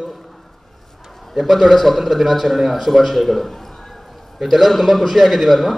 ಮತ್ತು ಎಪ್ಪತ್ತೇಳನೇ ಸ್ವಾತಂತ್ರ್ಯ ದಿನಾಚರಣೆಯ ಶುಭಾಶಯಗಳು. ಇವತ್ತೆಲ್ಲರೂ ತುಂಬಾ ಖುಷಿಯಾಗಿದ್ದೀವಲ್ವಾ?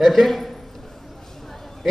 ಯಾಕೆ?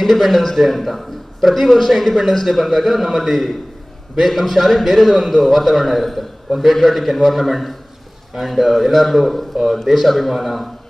ಇಂಡಿಪೆಂಡೆನ್ಸ್ ಡೇ ಅಂತ. ಪ್ರತಿ ವರ್ಷ ಇಂಡಿಪೆಂಡೆನ್ಸ್ ಡೇ ಬಂದಾಗ ನಮ್ಮಲ್ಲಿ ಬೇ ನಮ್ಮ ಶಾಲೆ ಬೇರೆದೇ ಒಂದು ವಾತಾವರಣ ಇರುತ್ತೆ. ಒಂದು ಪೇಟ್ರಿಯಾಟಿಕ್ ಎನ್ವೈರ್ಮೆಂಟ್ ಅಂಡ್ ಎಲ್ಲರಲ್ಲೂ ದೇಶಾಭಿಮಾನ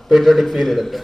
ಪೇಟ್ರಿಯಾಟಿಕ್ ಫೀಲ್ ಇರುತ್ತೆ.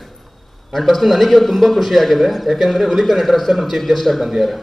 ಅಂಡ್ ಫಸ್ಟ್ ನನಗೆ ತುಂಬ ಖುಷಿಯಾಗಿದೆ. ಯಾಕೆಂದ್ರೆ ಉಲಿಕ ನಟರಾಜ್ ಸರ್ ನಮ್ಮ ಚೀಫ್ ಗೆಸ್ಟ್ ಆಗಿ ಬಂದಿದ್ದಾರೆ.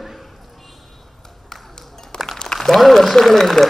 ಬಹಳ ವರ್ಷಗಳ ಹಿಂದೆ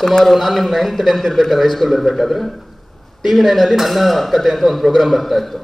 ಸುಮಾರು ನಾನು ನಿಮ್ಮ ನೈನ್ತ್ ಟೆಂತ್ ಇರ್ಬೇಕಾದ್ರೆ ಹೈಸ್ಕೂಲ್ ಇರ್ಬೇಕಾದ್ರೆ ಟಿ ವಿ ನೈನಲ್ಲಿ ನನ್ನ ಕತೆ ಅಂತ ಒಂದು ಪ್ರೋಗ್ರಾಮ್ ಬರ್ತಾ ಇತ್ತು.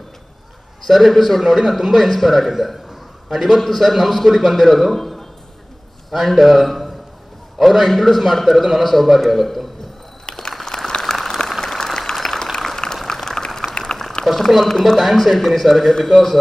ಸರ್ ಎಪಿಸೋಡ್ ನೋಡಿ ನಾನು ತುಂಬಾ ಇನ್ಸ್ಪೈರ್ ಆಗಿದ್ದೆ. ಅಂಡ್ ಇವತ್ತು ಸರ್ ನಮ್ಮ ಸ್ಕೂಲಿಗೆ ಬಂದಿರೋದು. ಅಂಡ್ ಅವ್ರನ್ನ ಇಂಟ್ರೊಡ್ಯೂಸ್ ಮಾಡ್ತಾ ಇರೋದು ನನ್ನ ಸೌಭಾಗ್ಯ ಇವತ್ತು. ಫಸ್ಟ್ ಆಫ್ ಆಲ್ ನಾನು ತುಂಬಾ ಥ್ಯಾಂಕ್ಸ್ ಹೇಳ್ತೀನಿ ಸರ್ಗೆ ಬಿಕಾಸ್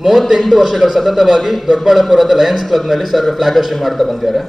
ಮೂವತ್ತೆಂಟು ವರ್ಷಗಳ ಸತತವಾಗಿ ದೊಡ್ಡಬಳ್ಳಾಪುರದ ಲಯನ್ಸ್ ಕ್ಲಬ್ನಲ್ಲಿ ಸರ್ ಫ್ಲಾಗ್ ಮಾಡ್ತಾ ಬಂದಿದ್ದಾರೆ.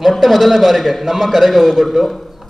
ಮೊಟ್ಟ ಮೊದಲ ಬಾರಿಗೆ ನಮ್ಮ ಕರೆಗೆ ಹೋಗ್ಬಿಟ್ಟು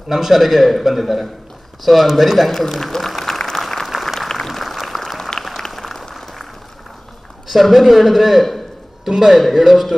ನಮ್ಮ ಶಾಲೆಗೆ ಬಂದಿದ್ದಾರೆ. So I am very thankful sir ಬಗ್ಗೆ ಹೇಳಿದ್ರೆ ತುಂಬಾ ಇದೆ, ಹೇಳೋಷ್ಟು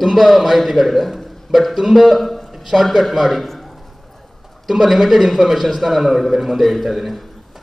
ತುಂಬಾ ಮಾಹಿತಿಗಳಿದೆ. ಬಟ್ ತುಂಬಾ ಶಾರ್ಟ್ ಕಟ್ ಮಾಡಿ, ತುಂಬಾ ಲಿಮಿಟೆಡ್ ಇನ್ಫಾರ್ಮೇಶನ್ಸ್ನ ನಾನು ಇವಾಗ ಮುಂದೆ ಹೇಳ್ತಾ ಇದ್ದೀನಿ.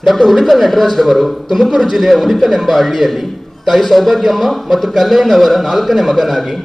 ಡಾಕ್ಟರ್ ಉಳಿಕಲ್ ನಟರಾಜ್ ರವರು ತುಮಕೂರು ಜಿಲ್ಲೆಯ ಉಳಿಕಲ್ ಎಂಬ ಹಳ್ಳಿಯಲ್ಲಿ ತಾಯಿ ಸೌಭಾಗ್ಯಮ್ಮ ಮತ್ತು ಕಲ್ಲಯ್ಯನವರ ನಾಲ್ಕನೇ ಮಗನಾಗಿ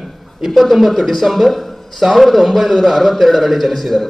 ಇಪ್ಪತ್ತೊಂಬತ್ತು ಡಿಸೆಂಬರ್ ಸಾವಿರದ ಒಂಬೈನೂರ ಅರವತ್ತೆರಡರಲ್ಲಿ ಜನಿಸಿದರು.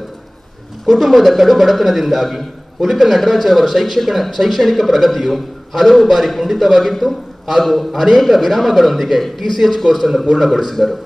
ಕುಟುಂಬದ ಕಡು ಬಡತನದಿಂದಾಗಿ ಉಲಿಕಲ್ ನಟರಾಜ್ ಅವರ ಶೈಕ್ಷಣಿಕ ಶೈಕ್ಷಣಿಕ ಪ್ರಗತಿಯು ಹಲವು ಬಾರಿ ಕುಂಠಿತವಾಗಿತ್ತು ಹಾಗೂ ಅನೇಕ ವಿರಾಮಗಳೊಂದಿಗೆ ಟಿಸಿಎಚ್ ಕೋರ್ಸ್ ಅನ್ನು ಪೂರ್ಣಗೊಳಿಸಿದರು.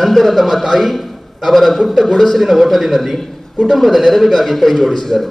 ನಂತರ ತಮ್ಮ ತಾಯಿ ಅವರ ಪುಟ್ಟ ಗುಡಸಲಿನ ಹೋಟೆಲಿನಲ್ಲಿ ಕುಟುಂಬದ ನೆರವಿಗಾಗಿ ಕೈ ಜೋಡಿಸಿದರು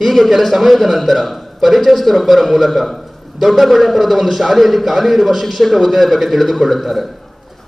ಹೀಗೆ ಕೆಲ ಸಮಯದ ನಂತರ ಪರಿಚಯಸ್ಥರೊಬ್ಬರ ಮೂಲಕ ದೊಡ್ಡಬಳ್ಳಾಪುರದ ಒಂದು ಶಾಲೆಯಲ್ಲಿ ಖಾಲಿ ಇರುವ ಶಿಕ್ಷಕ ಹುದ್ದೆಯ ಬಗ್ಗೆ ತಿಳಿದುಕೊಳ್ಳುತ್ತಾರೆ.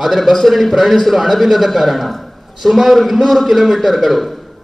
ಆದರೆ ಬಸ್ಸಿನಲ್ಲಿ ಪ್ರಯಾಣಿಸಲು ಹಣವಿಲ್ಲದ ಕಾರಣ ಸುಮಾರು ಇನ್ನೂರು ಕಿಲೋಮೀಟರ್ಗಳು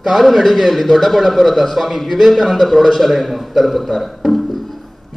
ಕಾಲು ನಡಿಗೆಯಲ್ಲಿ ದೊಡ್ಡಬಳ್ಳಾಪುರದ ಸ್ವಾಮಿ ವಿವೇಕಾನಂದ ಪ್ರೌಢಶಾಲೆಯನ್ನು ತಲುಪುತ್ತಾರೆ.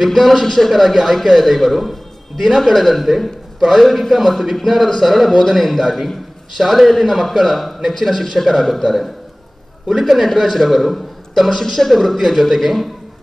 ವಿಜ್ಞಾನ ಶಿಕ್ಷಕರಾಗಿ ಆಯ್ಕೆಯಾದ ಇವರು ದಿನ ಕಳೆದಂತೆ ಪ್ರಾಯೋಗಿಕ ಮತ್ತು ವಿಜ್ಞಾನದ ಸರಳ ಬೋಧನೆಯಿಂದಾಗಿ ಶಾಲೆಯಲ್ಲಿನ ಮಕ್ಕಳ ನೆಚ್ಚಿನ ಶಿಕ್ಷಕರಾಗುತ್ತಾರೆ. ಉಲಿಕ ನಟರಾಜ್ ರವರು ತಮ್ಮ ಶಿಕ್ಷಕ ವೃತ್ತಿಯ ಜೊತೆಗೆ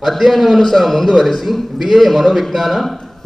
ಅಧ್ಯಯನವನ್ನು ಸಹ ಮುಂದುವರಿಸಿ ಬಿ ಎ ಮನೋವಿಜ್ಞಾನ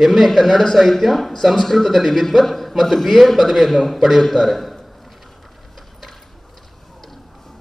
ಎಂಎ ಕನ್ನಡ ಸಾಹಿತ್ಯ, ಸಂಸ್ಕೃತದಲ್ಲಿ ವಿದ್ವತ್ ಮತ್ತು ಬಿ ಎಡ್ ಪದವಿಯನ್ನು ಪಡೆಯುತ್ತಾರೆ.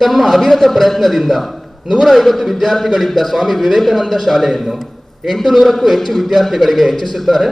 ತಮ್ಮ ಅವಿರತ ಪ್ರಯತ್ನದಿಂದ ನೂರ ಐವತ್ತು ವಿದ್ಯಾರ್ಥಿಗಳಿದ್ದ ಸ್ವಾಮಿ ವಿವೇಕಾನಂದ ಶಾಲೆಯನ್ನು ಎಂಟು ನೂರಕ್ಕೂ ಹೆಚ್ಚು ವಿದ್ಯಾರ್ಥಿಗಳಿಗೆ ಹೆಚ್ಚಿಸುತ್ತಾರೆ.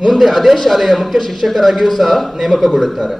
ಮುಂದೆ ಅದೇ ಶಾಲೆಯ ಮುಖ್ಯ ಶಿಕ್ಷಕರಾಗಿಯೂ ಸಹ ನೇಮಕಗೊಳ್ಳುತ್ತಾರೆ.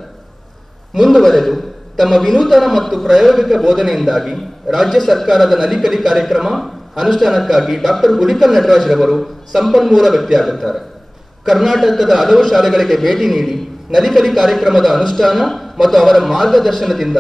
ಮುಂದುವರೆದು ತಮ್ಮ ವಿನೂತನ ಮತ್ತು ಪ್ರಾಯೋಗಿಕ ಬೋಧನೆಯಿಂದಾಗಿ ರಾಜ್ಯ ಸರ್ಕಾರದ ನಲಿಕಲಿ ಕಾರ್ಯಕ್ರಮ ಅನುಷ್ಠಾನಕ್ಕಾಗಿ ಡಾಕ್ಟರ್ ಗುಲಿಕಲ್ ನಟರಾಜ್ ರವರು ಸಂಪನ್ಮೂಲ ವ್ಯಕ್ತಿಯಾಗುತ್ತಾರೆ. ಕರ್ನಾಟಕದ ಹಲವು ಶಾಲೆಗಳಿಗೆ ಭೇಟಿ ನೀಡಿ ನಲಿಕಲಿ ಕಾರ್ಯಕ್ರಮದ ಅನುಷ್ಠಾನ ಮತ್ತು ಅವರ ಮಾರ್ಗದರ್ಶನದಿಂದ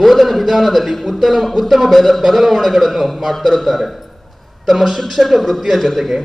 ಬೋಧನ ವಿಧಾನದಲ್ಲಿ ಉತ್ತಮ ಉತ್ತಮ ಬದಲಾವಣೆಗಳನ್ನು ಮಾಡ್ತರುತ್ತಾರೆ. ತಮ್ಮ ಶಿಕ್ಷಕ ವೃತ್ತಿಯ ಜೊತೆಗೆ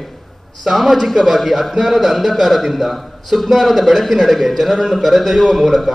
ಸಾಮಾಜಿಕವಾಗಿ ಅಜ್ಞಾನದ ಅಂಧಕಾರದಿಂದ ಸುಜ್ಞಾನದ ಬೆಳಕಿನಡೆಗೆ ಜನರನ್ನು ಕರೆದೊಯ್ಯುವ ಮೂಲಕ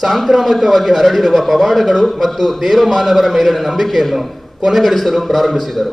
ಸಾಂಕ್ರಾಮಿಕವಾಗಿ ಹರಡಿರುವ ಪವಾಡಗಳು ಮತ್ತು ದೇವಮಾನವರ ಮೇಲಿನ ನಂಬಿಕೆಯನ್ನು ಕೊನೆಗಳಿಸಲು ಪ್ರಾರಂಭಿಸಿದರು.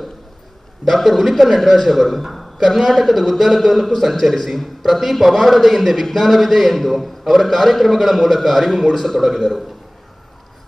ಡಾಕ್ಟರ್ ಉಲಿಕಲ್ ನಟರಾಜ್ ಅವರು ಕರ್ನಾಟಕದ ಉದ್ದಲಕ್ಕೂ ಸಂಚರಿಸಿ ಪ್ರತಿ ಪವಾಡದ ಹಿಂದೆ ವಿಜ್ಞಾನವಿದೆ ಎಂದು ಅವರ ಕಾರ್ಯಕ್ರಮಗಳ ಮೂಲಕ ಅರಿವು ಮೂಡಿಸತೊಡಗಿದರು.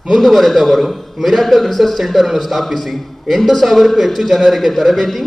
ಮುಂದುವರೆದ ಅವರು ಮಿರಾಕಲ್ ರಿಸರ್ಚ್ ಸೆಂಟರ್ ಅನ್ನು ಸ್ಥಾಪಿಸಿ ಎಂಟು ಸಾವಿರಕ್ಕೂ ಹೆಚ್ಚು ಜನರಿಗೆ ತರಬೇತಿ,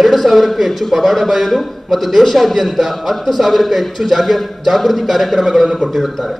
ಎರಡು ಸಾವಿರಕ್ಕೂ ಹೆಚ್ಚು ಪವಾಡ ಬಯಲು ಮತ್ತು ದೇಶಾದ್ಯಂತ ಹತ್ತು ಸಾವಿರಕ್ಕೂ ಹೆಚ್ಚು ಜಾಗ, ಜಾಗೃತಿ ಕಾರ್ಯಕ್ರಮಗಳನ್ನು ಕೊಟ್ಟಿರುತ್ತಾರೆ.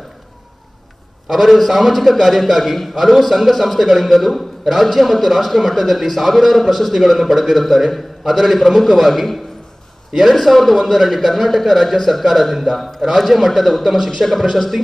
ಅವರ ಸಾಮಾಜಿಕ ಕಾರ್ಯಕ್ಕಾಗಿ ಹಲವು ಸಂಘ ಸಂಸ್ಥೆಗಳಿಂದಲೂ ರಾಜ್ಯ ಮತ್ತು ರಾಷ್ಟ್ರ ಮಟ್ಟದಲ್ಲಿ ಸಾವಿರಾರು ಪ್ರಶಸ್ತಿಗಳನ್ನು ಪಡೆದಿರುತ್ತಾರೆ. ಅದರಲ್ಲಿ ಪ್ರಮುಖವಾಗಿ ಎರಡ್ ಸಾವಿರದ ಒಂದರಲ್ಲಿ ಕರ್ನಾಟಕ ರಾಜ್ಯ ಸರ್ಕಾರದಿಂದ ರಾಜ್ಯ ಮಟ್ಟದ ಉತ್ತಮ ಶಿಕ್ಷಕ ಪ್ರಶಸ್ತಿ,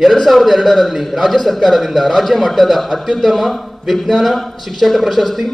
ಎರಡ್ ಸಾವಿರದ ಎರಡರಲ್ಲಿ ರಾಜ್ಯ ಸರ್ಕಾರದಿಂದ ರಾಜ್ಯ ಮಟ್ಟದ ಅತ್ಯುತ್ತಮ ವಿಜ್ಞಾನ ಶಿಕ್ಷಕ ಪ್ರಶಸ್ತಿ,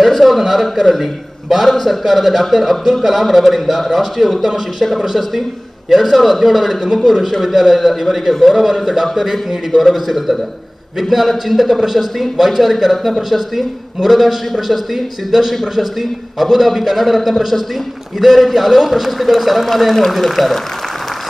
ಎರಡ್ ಸಾವಿರದ ನಾಲ್ಕರಲ್ಲಿ ಭಾರತ ಸರ್ಕಾರದ ಡಾಕ್ಟರ್ ಅಬ್ದುಲ್ ಕಲಾಂ ರವರಿಂದ ರಾಷ್ಟ್ರೀಯ ಉತ್ತಮ ಶಿಕ್ಷಕ ಪ್ರಶಸ್ತಿ ಎರಡ್ ಸಾವಿರದ ಹದಿನೇಳರಲ್ಲಿ ತುಮಕೂರು ವಿಶ್ವವಿದ್ಯಾಲಯದ ಇವರಿಗೆ ಗೌರವಾನ್ವಿತ ಡಾಕ್ಟರೇಟ್ ನೀಡಿ ಗೌರವಿಸಿರುತ್ತದೆ. ವಿಜ್ಞಾನ ಚಿಂತಕ ಪ್ರಶಸ್ತಿ, ವೈಚಾರಿಕ ರತ್ನ ಪ್ರಶಸ್ತಿ ಮುರದಾಶ್ರೀ ಪ್ರಶಸ್ತಿ ಸಿದ್ಧಶ್ರೀ ಪ್ರಶಸ್ತಿ, ಅಬುದಾಬಿ ಕನ್ನಡ ರತ್ನ ಪ್ರಶಸ್ತಿ, ಇದೇ ರೀತಿ ಹಲವು ಪ್ರಶಸ್ತಿಗಳ ಸರಮಾಲೆಯನ್ನು ಹೊಂದಿರುತ್ತಾರೆ.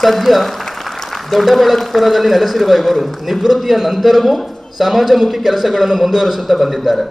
ಸದ್ಯ ದೊಡ್ಡಬಳ್ಳಾಪುರದಲ್ಲಿ ನೆಲೆಸಿರುವ ಇವರು ನಿವೃತ್ತಿಯ ನಂತರವೂ ಸಮಾಜಮುಖಿ ಕೆಲಸಗಳನ್ನು ಮುಂದುವರಿಸುತ್ತಾ ಬಂದಿದ್ದಾರೆ.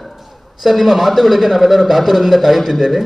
ಸರ್, ನಿಮ್ಮ ಮಾತುಗಳಿಗೆ ನಾವೆಲ್ಲರೂ ಕಾತುರದಿಂದ ಕಾಯುತ್ತಿದ್ದೇವೆ.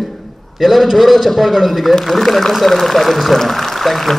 ಎಲ್ಲರೂ ಜೋರದ ಚಪ್ಪಾಳುಗಳೊಂದಿಗೆ ಉಳಿದ ನಟ ಸರ್ ಅನ್ನು ಸ್ವಾಗತಿಸೋಣ. ಥ್ಯಾಂಕ್ ಯು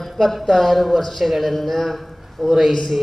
ಎಪ್ಪತ್ತಾರು ವರ್ಷಗಳನ್ನು ಪೂರೈಸಿ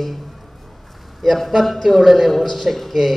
ಎಪ್ಪತ್ತೇಳನೇ ವರ್ಷಕ್ಕೆ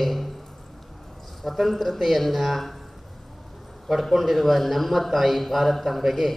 ಸ್ವತಂತ್ರತೆಯನ್ನು ಪಡ್ಕೊಂಡಿರುವ ನಮ್ಮ ತಾಯಿ ಭಾರತಾಂಬೆಗೆ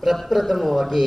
ಪ್ರಪ್ರಥಮವಾಗಿ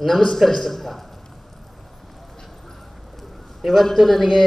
ನಮಸ್ಕರಿಸುತ್ತಾ. ಇವತ್ತು ನನಗೆ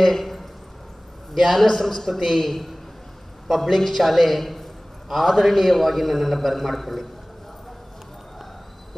ಜ್ಞಾನ ಸಂಸ್ಕೃತಿ ಪಬ್ಲಿಕ್ ಶಾಲೆ ಆದರಣೀಯವಾಗಿ ನನ್ನನ್ನು ಬರಮಾಡಿಕೊಳ್ಳಿ.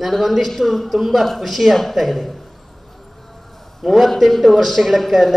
ನನಗೊಂದಿಷ್ಟು ತುಂಬ ಖುಷಿ ಆಗ್ತಾ ಇದೆ. ಮೂವತ್ತೆಂಟು ವರ್ಷಗಳ ಕಾಲ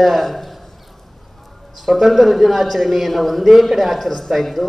ಸ್ವತಂತ್ರ ದಿನಾಚರಣೆಯನ್ನು ಒಂದೇ ಕಡೆ ಆಚರಿಸ್ತಾ ಇದ್ದು,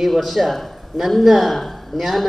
ಈ ವರ್ಷ ನನ್ನ ಜ್ಞಾನ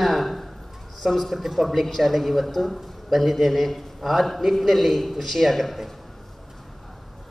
ಸಂಸ್ಕೃತಿ ಪಬ್ಲಿಕ್ ಶಾಲೆಗೆ ಇವತ್ತು ಬಂದಿದ್ದೇನೆ. ಆ ನಿಟ್ಟಿನಲ್ಲಿ ಖುಷಿಯಾಗತ್ತೆ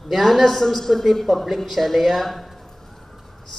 ಜ್ಞಾನ ಸಂಸ್ಕೃತಿ ಪಬ್ಲಿಕ್ ಶಾಲೆಯ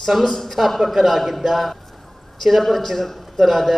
ಸಂಸ್ಥಾಪಕರಾಗಿದ್ದ ಚಿರಪರಿಚಿತರಾದ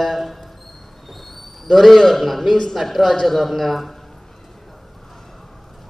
ದೊರೆಯವ್ರನ್ನ ಮೀನ್ಸ್ ನಟರಾಜರವ್ರನ್ನ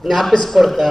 ಜ್ಞಾಪಿಸ್ಕೊಳ್ತಾ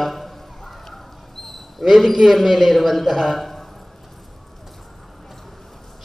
ವೇದಿಕೆಯ ಮೇಲೆ ಇರುವಂತಹ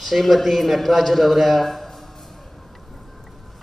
ಶ್ರೀಮತಿ ನಟರಾಜರವರ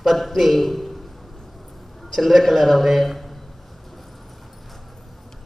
ಪತ್ನಿ ಚಂದ್ರಕಲಾರವರೇ.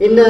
ಇನ್ನು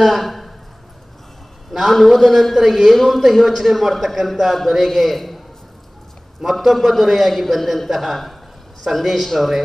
ನಾನು ಓದ ನಂತರ ಏನು ಅಂತ ಯೋಚನೆ ಮಾಡ್ತಕ್ಕಂಥ ದೊರೆಗೆ ಮತ್ತೊಬ್ಬ ದೊರೆಯಾಗಿ ಬಂದಂತಹ ಸಂದೇಶ್ರವರೇ,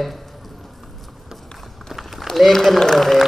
ಲೇಖನರವರೇ,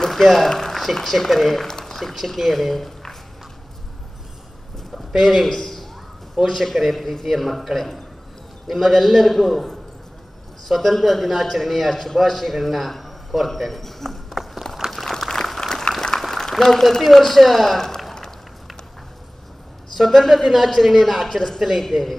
ಮುಖ್ಯ ಶಿಕ್ಷಕರೇ, ಶಿಕ್ಷಕಿಯರೇ ಪೇರೆಂಟ್ಸ್ ಪೋಷಕರೇ, ಪ್ರೀತಿಯ ಮಕ್ಕಳೇ, ನಿಮಗೆಲ್ಲರಿಗೂ ಸ್ವತಂತ್ರ ದಿನಾಚರಣೆಯ ಶುಭಾಶಯಗಳನ್ನ ಕೋರ್ತೇನೆ. ನಾವು ಪ್ರತಿ ವರ್ಷ ಸ್ವತಂತ್ರ ದಿನಾಚರಣೆಯನ್ನು ಆಚರಿಸ್ತಲೇ ಇದ್ದೇವೆ.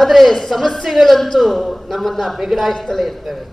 ಆದರೆ ಸಮಸ್ಯೆಗಳಂತೂ ನಮ್ಮನ್ನ ಬಿಗಡಾಯಿಸ್ತಲೇ ಇರ್ತವೆ.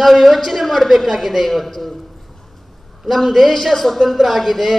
ನಾವು ಯೋಚನೆ ಮಾಡಬೇಕಾಗಿದೆ ಇವತ್ತು. ನಮ್ಮ ದೇಶ ಸ್ವತಂತ್ರ ಆಗಿದೆ,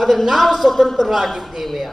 ಆದರೆ ನಾವು ಸ್ವತಂತ್ರರಾಗಿದ್ದೇವೆ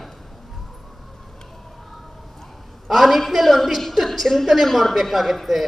ಆ ನಿಟ್ಟಿನಲ್ಲಿ ಒಂದಿಷ್ಟು ಚಿಂತನೆ ಮಾಡಬೇಕಾಗತ್ತೆ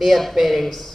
ಡಿಯರ್ ಪೇರೆಂಟ್ಸ್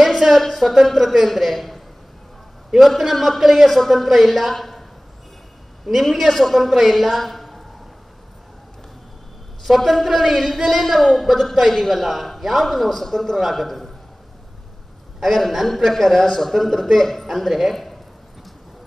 ಏನ್ ಸರ್ ಸ್ವತಂತ್ರತೆ ಅಂದ್ರೆ? ಇವತ್ತು ನಮ್ಮ ಮಕ್ಕಳಿಗೆ ಸ್ವತಂತ್ರ ಇಲ್ಲ. ನಿಮಗೆ ಸ್ವತಂತ್ರ ಇಲ್ಲ. ಸ್ವತಂತ್ರನೇ ಇಲ್ದಲೇ ನಾವು ಬದುಕ್ತಾ ಇದ್ದೀವಲ್ಲ, ಯಾವುದು ನಾವು ಸ್ವತಂತ್ರರಾಗದು? ಹಾಗಾದ್ರೆ ನನ್ನ ಪ್ರಕಾರ ಸ್ವತಂತ್ರತೆ ಅಂದ್ರೆ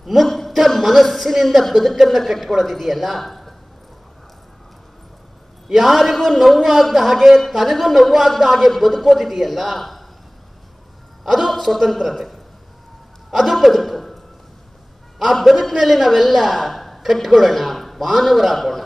ಮುಕ್ತ ಮನಸ್ಸಿನಿಂದ ಬದುಕನ್ನ ಕಟ್ಕೊಳ್ಳೋದಿದೆಯಲ್ಲ? ಯಾರಿಗೂ ನೋವಾಗದ ಹಾಗೆ ತನಗೂ ನೋವಾಗದ ಹಾಗೆ ಬದುಕೋದಿದೆಯಲ್ಲ? ಅದು ಸ್ವತಂತ್ರತೆ. ಅದು ಬದುಕು. ಆ ಬದುಕಿನಲ್ಲಿ ನಾವೆಲ್ಲ ಕಟ್ಕೊಳ್ಳೋಣ, ಮಾನವರಾಗೋಣ,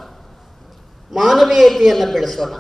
ಮಾನವೀಯತೆಯನ್ನು ಬೆಳೆಸೋಣ.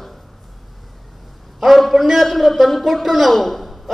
ಅವ್ರ ಪುಣ್ಯಾತ್ಮರು ತಂದುಕೊಟ್ಟು ನಾವು,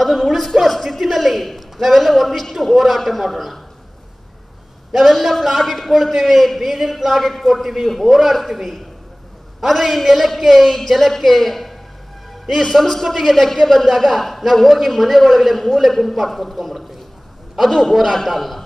ಅದನ್ನು ಉಳಿಸ್ಕೊಳ್ಳೋ ಸ್ಥಿತಿನಲ್ಲಿ ನಾವೆಲ್ಲ ಒಂದಿಷ್ಟು ಹೋರಾಟ ಮಾಡೋಣ. ನಾವೆಲ್ಲ ಫ್ಲಾಗ್ ಇಟ್ಕೊಳ್ತೀವಿ ಬೀದಿನ ಫ್ಲಾಗ್ ಇಟ್ಕೊಳ್ತೀವಿ, ಹೋರಾಡ್ತೀವಿ. ಆದರೆ ಈ ನೆಲಕ್ಕೆ, ಈ ಜಲಕ್ಕೆ, ಈ ಸಂಸ್ಕೃತಿಗೆ ಧಕ್ಕೆ ಬಂದಾಗ ನಾವು ಹೋಗಿ ಮನೆ ಒಳಗಡೆ ಮೂಲೆ ಗುಂಪಾಗಿ ಕೂತ್ಕೊಂಡ್ಬಿಡ್ತೀವಿ. ಅದು ಹೋರಾಟ ಅಲ್ಲ.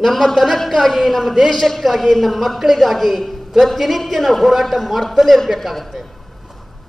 ನಮ್ಮ ತನಕ್ಕಾಗಿ, ನಮ್ಮ ದೇಶಕ್ಕಾಗಿ, ನಮ್ಮ ಮಕ್ಕಳಿಗಾಗಿ ಪ್ರತಿನಿತ್ಯ ನಾವು ಹೋರಾಟ ಮಾಡ್ತಲೇ ಇರಬೇಕಾಗತ್ತೆ.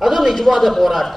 ಅದು ನಿಜವಾದ ಹೋರಾಟ.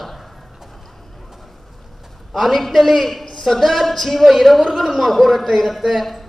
ಆ ನಿಟ್ಟಿನಲ್ಲಿ ಸದಾ ಜೀವ ಇರೋವರೆಗೂ ನಮ್ಮ ಹೋರಾಟ ಇರುತ್ತೆ.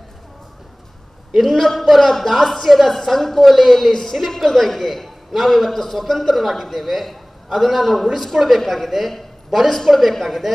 ಇನ್ನೊಬ್ಬರ ದಾಸ್ಯದ ಸಂಕೋಲೆಯಲ್ಲಿ ಸಿಲುಕದಂಗೆ ನಾವಿವತ್ತು ಸ್ವತಂತ್ರರಾಗಿದ್ದೇವೆ. ಅದನ್ನು ನಾವು ಉಳಿಸ್ಕೊಳ್ಬೇಕಾಗಿದೆ ಬಳಸ್ಕೊಳ್ಬೇಕಾಗಿದೆ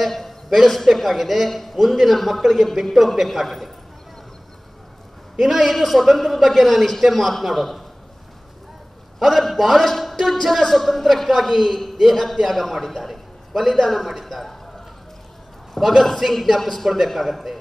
ಬೆಳೆಸ್ಬೇಕಾಗಿದೆ, ಮುಂದಿನ ಮಕ್ಕಳಿಗೆ ಬಿಟ್ಟೋಗ್ಬೇಕಾಗಿದೆ. ಇನ್ನು ಇದು ಸ್ವತಂತ್ರದ ಬಗ್ಗೆ ನಾನು ಇಷ್ಟೇ ಮಾತನಾಡೋದು. ಆದರೆ ಬಹಳಷ್ಟು ಜನ ಸ್ವತಂತ್ರಕ್ಕಾಗಿ ದೇಹ ತ್ಯಾಗ ಮಾಡಿದ್ದಾರೆ, ಬಲಿದಾನ ಮಾಡಿದ್ದಾರೆ. ಭಗತ್ ಸಿಂಗ್ ಜ್ಞಾಪಿಸ್ಕೊಳ್ಬೇಕಾಗತ್ತೆ.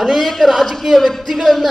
ಅನೇಕ ರಾಜಕೀಯ ವ್ಯಕ್ತಿಗಳನ್ನ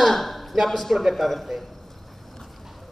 ಜ್ಞಾಪಿಸ್ಕೊಳ್ಬೇಕಾಗತ್ತೆ.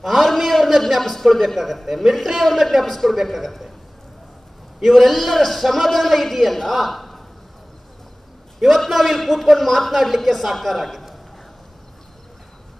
ಆರ್ಮಿಯವ್ರನ್ನ ಜ್ಞಾಪಿಸ್ಕೊಳ್ಬೇಕಾಗತ್ತೆ, ಮಿಲಿಟರಿಯವ್ರನ್ನ ಜ್ಞಾಪಿಸ್ಕೊಳ್ಬೇಕಾಗತ್ತೆ. ಇವರೆಲ್ಲರ ಶ್ರಮದಾನ ಇದೆಯಲ್ಲ? ಇವತ್ತು ಇಲ್ಲಿ ಕೂತ್ಕೊಂಡು ಮಾತನಾಡ್ಲಿಕ್ಕೆ ಸಾಕಾರ ಆಗಿದೆ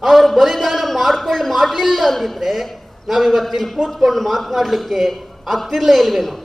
ಅವರು ಬಲಿದಾನ ಮಾಡ್ಕೊಂಡು ಮಾಡಲಿಲ್ಲ ಅಂದಿದ್ರೆ ನಾವು ಇವತ್ತಿಲ್ಲಿ ಕೂತ್ಕೊಂಡು ಮಾತನಾಡ್ಲಿಕ್ಕೆ ಆಗ್ತಿರ್ಲೇ ಇಲ್ವೇನೋ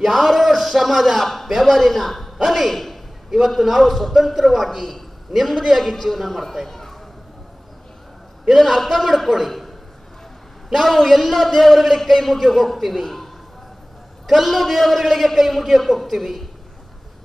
ಯಾರೋ ಶ್ರಮದ ಬೆವರಿನ ಹನಿ ಇವತ್ತು ನಾವು ಸ್ವತಂತ್ರವಾಗಿ ನೆಮ್ಮದಿಯಾಗಿ ಜೀವನ ಮಾಡ್ತಾ ಇದ್ದೀವಿ. ಇದನ್ನು ಅರ್ಥ ಮಾಡ್ಕೊಳ್ಳಿ. ನಾವು ಎಲ್ಲ ದೇವರುಗಳಿಗೆ ಕೈ ಮುಗಿ ಹೋಗ್ತೀವಿ. ಕಲ್ಲು ದೇವರುಗಳಿಗೆ ಕೈ ಮುಗಿಯಕ್ಕೆ ಹೋಗ್ತೀವಿ,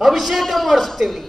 ಅಭಿಷೇಕ ಮಾಡಿಸ್ತೀವಿ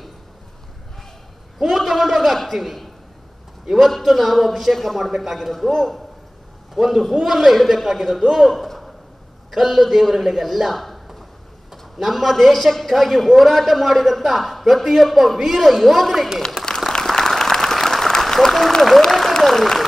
ಹೂ ತಗೊಂಡೋಗಿ ಹಾಕ್ತೀವಿ. ಇವತ್ತು ನಾವು ಅಭಿಷೇಕ ಮಾಡಬೇಕಾಗಿರೋದು, ಒಂದು ಹೂವನ್ನು ಇಡಬೇಕಾಗಿರೋದು ಕಲ್ಲು ದೇವರುಗಳಿಗೆಲ್ಲ. ನಮ್ಮ ದೇಶಕ್ಕಾಗಿ ಹೋರಾಟ ಮಾಡಿದಂತ ಪ್ರತಿಯೊಬ್ಬ ವೀರ ಯೋಧರಿಗೆ, ಸ್ವತಂತ್ರ ಹೋರಾಟಗಾರರಿಗೆ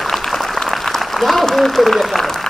ನಾವು ಹೂ ಕೊಡಬೇಕಾಗುತ್ತೆ.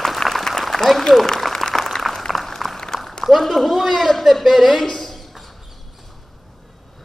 ಥ್ಯಾಂಕ್ ಯು ಒಂದು ಹೂ ಹೇಳುತ್ತೆ ಪೇರೆಂಟ್ಸ್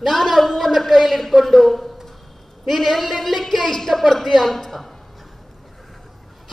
ನಾನು ಆ ಹೂವನ್ನು ಕೈಲಿಟ್ಕೊಂಡು ನೀನು ಎಲ್ಲಿರ್ಲಿಕ್ಕೆ ಇಷ್ಟಪಡ್ತೀಯ ಅಂತ.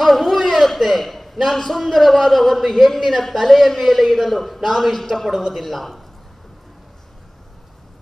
ಆ ಹೂ ಹೇಳುತ್ತೆ ನಾನು ಸುಂದರವಾದ ಒಂದು ಹೆಣ್ಣಿನ ತಲೆಯ ಮೇಲೆ ಇಡಲು ನಾನು ಇಷ್ಟಪಡುವುದಿಲ್ಲ.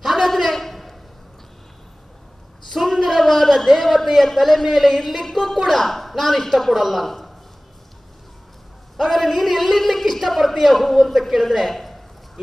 ಹಾಗಾದ್ರೆ ಸುಂದರವಾದ ದೇವತೆಯ ತಲೆ ಮೇಲೆ ಇರ್ಲಿಕ್ಕೂ ಕೂಡ ನಾನು ಇಷ್ಟಪಡಲ್ಲ ಅಂತ. ಹಾಗಾದ್ರೆ ನೀನು ಎಲ್ಲಿರ್ಲಿಕ್ಕೆ ಇಷ್ಟಪಡ್ತೀಯ ಹೂವು ಅಂತ ಕೇಳಿದ್ರೆ,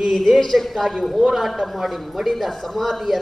ಈ ದೇಶಕ್ಕಾಗಿ ಹೋರಾಟ ಮಾಡಿ ಮಡಿದ ಸಮಾಧಿಯ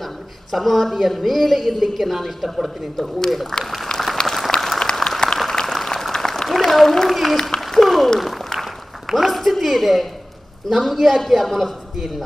ಸಮಾಧಿಯ ಮೇಲೆ ಇರಲಿಕ್ಕೆ ನಾನು ಇಷ್ಟಪಡ್ತೀನಿ ಅಂತ ಹೂ ಹೇಳುತ್ತೆ. ಆ ಹೂವಿಗೆ ಎಷ್ಟು ಮನಸ್ಥಿತಿ ಇದೆ, ನಮ್ಗೆ ಯಾಕೆ ಆ ಮನಸ್ಥಿತಿ ಇಲ್ಲ?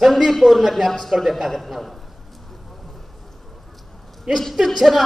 ಸಂದೀಪ್ ಅವ್ರನ್ನ ಜ್ಞಾಪಿಸ್ಕೊಳ್ಬೇಕಾಗತ್ತೆ ನಾವು. ಎಷ್ಟು ಜನ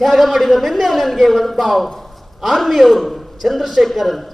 ತ್ಯಾಗ ಮಾಡಿದ ನಿನ್ನೆ ನನಗೆ ಒಬ್ಬ ಆರ್ಮಿಯವರು ಚಂದ್ರಶೇಖರ್ ಅಂತ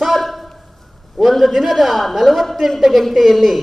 ಸರ್, ಒಂದು ದಿನದ ನಲವತ್ತೆಂಟು ಗಂಟೆಯಲ್ಲಿ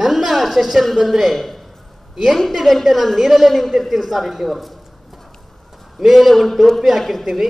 ನನ್ನ ಸೆಷನ್ ಬಂದರೆ ಎಂಟು ಗಂಟೆ ನಾನು ನೀರಲ್ಲೇ ನಿಂತಿರ್ತೀನಿ ಸರ್ ಇಲ್ಲಿವರೆಗೂ. ಮೇಲೆ ಒಂದು ಟೋಪಿ ಹಾಕಿರ್ತೀವಿ,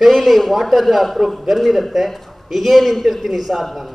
ಕೈಲಿ ವಾಟರ್ ಪ್ರೂಫ್ ಗನ್ ಇರುತ್ತೆ, ಹೀಗೇ ನಿಂತಿರ್ತೀನಿ ಸರ್ ನಾನು,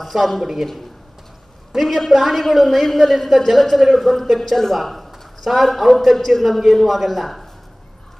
ಅಸ್ಸಾಂ ಗುಡಿಯಲ್ಲಿ. ನಿಮಗೆ ಪ್ರಾಣಿಗಳು ನೈರ್ನಲ್ಲಿದ್ದ ಜಲಚರಗಳು ಬಂದು ಕಚ್ಚಲ್ವಾ? ಸಾರ್, ಅವ್ರು ಕಚ್ಚಿದ್ರೆ ನಮ್ಗೇನು ಆಗಲ್ಲ.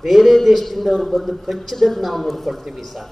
ಬೇರೆ ದೇಶದಿಂದ ಅವ್ರು ಬಂದು ಕಚ್ಚಿದಾಗ ನಾವು ನೋಡ್ಕೊಳ್ತೀವಿ ಸರ್.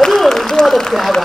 ಅದು ನಿಜವಾದ ತ್ಯಾಗ.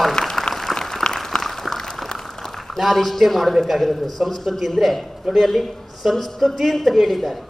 ನಾನು ಇಷ್ಟೇ ಮಾಡಬೇಕಾಗಿರೋದು ಸಂಸ್ಕೃತಿ ಅಂದ್ರೆ, ನೋಡಿ ಅಲ್ಲಿ ಸಂಸ್ಕೃತಿ ಅಂತ ಹೇಳಿದ್ದಾರೆ.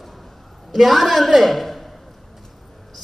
ಜ್ಞಾನ ಅಂದ್ರೆ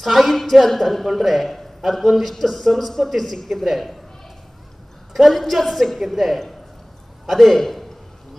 ಸಾಹಿತ್ಯ ಅಂತ ಅನ್ಕೊಂಡ್ರೆ ಅದಕ್ಕೊಂದಿಷ್ಟು ಸಂಸ್ಕೃತಿ ಸಿಕ್ಕಿದ್ರೆ ಕಲ್ಚರ್ ಸಿಕ್ಕಿದ್ರೆ, ಅದೇ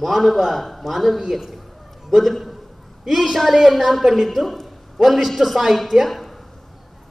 ಮಾನವ ಮಾನವೀಯತೆ, ಬದುಕು. ಈ ಶಾಲೆಯಲ್ಲಿ ನಾನು ಕಂಡಿದ್ದು ಒಂದಿಷ್ಟು ಸಾಹಿತ್ಯ,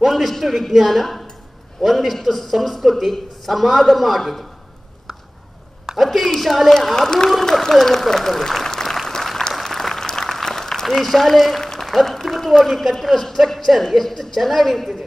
ಒಂದಿಷ್ಟು ವಿಜ್ಞಾನ, ಒಂದಿಷ್ಟು ಸಂಸ್ಕೃತಿ ಸಮಾಗಮ ಆಗಿದೆ. ಅದಕ್ಕೆ ಈ ಶಾಲೆ ಆರ್ನೂರು ಮಕ್ಕಳನ್ನು ಕರ್ಕೊಂಡಿದೆ ಈ ಶಾಲೆ ಅದ್ಭುತವಾಗಿ ಕಟ್ಟಿರೋ ಸ್ಟ್ರಕ್ಚರ್ ಎಷ್ಟು ಚೆನ್ನಾಗಿ ನಿಂತಿದೆ.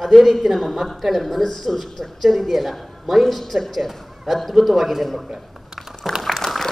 ಅದೇ ರೀತಿ ನಮ್ಮ ಮಕ್ಕಳ ಮನಸ್ಸು ಸ್ಟ್ರಕ್ಚರ್ ಇದೆಯಲ್ಲ ಮೈಂಡ್ ಸ್ಟ್ರಕ್ಚರ್ ಅದ್ಭುತವಾಗಿದೆ ಮಕ್ಕಳ.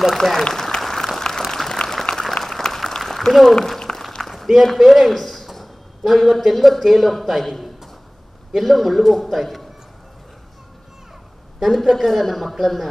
ಥ್ಯಾಂಕ್ಸ್ ಇನ್ನು ಡಿಯರ್ ಪೇರೆಂಟ್ಸ್ ನಾವು ಇವತ್ತೆಲ್ಲೋ ತೇಲೋಗ್ತಾ ಇದ್ದೀವಿ. ಎಲ್ಲೋ ಮುಳುಗೋಗ್ತಾ ಇದ್ದೀವಿ. ನನ್ನ ಪ್ರಕಾರ ನಮ್ಮ ಮಕ್ಕಳನ್ನ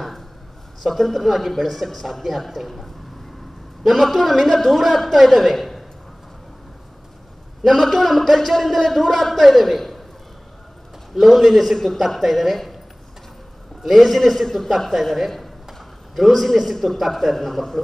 ಸ್ವತಂತ್ರವಾಗಿ ಬೆಳೆಸಕ್ಕೆ ಸಾಧ್ಯ ಆಗ್ತಾ ಇಲ್ಲ. ನಮ್ಮ ಮಕ್ಕಳು ನಮ್ಮಿಂದ ದೂರ ಆಗ್ತಾ ಇದ್ದಾವೆ. ನಮ್ಮ ಮಕ್ಕಳು ನಮ್ಮ ಕಲ್ಚರಿಂದಲೇ ದೂರ ಆಗ್ತಾ ಇದ್ದಾವೆ. ಲೋನ್ಲಿನೆಸ್ಸಿಗೆ ತುತ್ತಾಗ್ತಾ ಇದ್ದಾರೆ. ಲೇಸಿನೆಸ್ ತುತ್ತಾಗ್ತಾ ಇದ್ದಾರೆ. ಡ್ರೋಸಿನೆಸ್ ತುತ್ತಾಗ್ತಾ ಇದ್ರು ನಮ್ಮ ಮಕ್ಕಳು.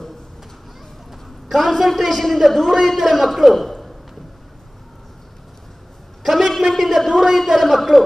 ಕಾನ್ಸಂಟ್ರೇಷನ್ ಇಂದ ದೂರ ಇದ್ದಾರೆ ಮಕ್ಕಳು. ಕಮಿಟ್ಮೆಂಟ್ ಇಂದ ದೂರ ಇದ್ದಾರೆ ಮಕ್ಕಳು.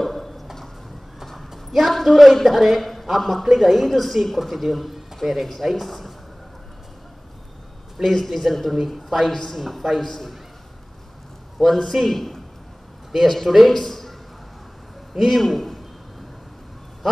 ಯಾಕೆ ದೂರ ಇದ್ದಾರೆ? ಆ ಮಕ್ಕಳಿಗೆ ಐದು ಸಿ ಕೊಟ್ಟಿದ್ದೀವಿ. ಪೇರೆಂಟ್ಸ್ ಐದು C. Please listen to me five C five C. One C. Dear students ನೀವು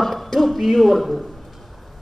ಅಪ್ ಟು ಪಿ ಯುವರೆಗೂ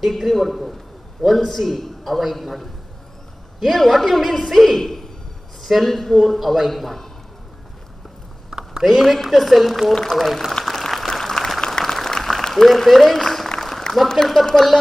ಡಿಗ್ರಿವರೆಗೂ ಒನ್ ಸಿ ಅವಾಯ್ಡ್ ಮಾಡಿ ಏನು what you mean C cell phone avoid ಮಾಡಿ ದಯವಿಟ್ಟು ಸೆಲ್ ಫೋನ್ ಅವಾಯ್ಡ್ ಮಾಡಿ ಪೇರೆಂಟ್ಸ್ ಮಕ್ಕಳ ತಪ್ಪಲ್ಲ.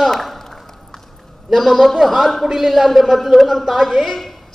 ನಮ್ಮ ಮಗು ಹಾಲು ಕುಡಿಲಿಲ್ಲ ಅಂದ್ರೆ ಮೊದಲು ನಮ್ಮ ತಾಯಿ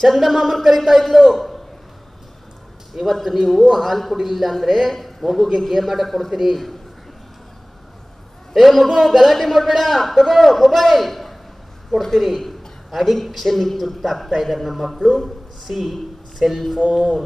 ಚಂದಮಾಮನ್ ಕರಿತಾ ಇದ್ಲು. ಇವತ್ತು ನೀವು ಹಾಲು ಕುಡಿಲಿಲ್ಲ ಅಂದ್ರೆ ಮಗುಗೆ ಗೇಮ್ ಆಟ ಕೊಡ್ತೀರಿ. ಏ ಮಗು ಗಲಾಟೆ ಮಾಡಬೇಡ. ತಗೋ ಮೊಬೈಲ್ ಕೊಡ್ತೀರಿ. ಅಡಿಕ್ಷನ್ ತುತ್ತಾಗ್ತಾ ಇದ್ದಾರೆ ನಮ್ಮ ಮಕ್ಕಳು ಸಿ ಸೆಲ್ ಫೋನ್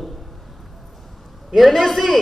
ಎರಡನೇ ಸಿ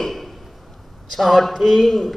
ಚಾಟಿಂಗ್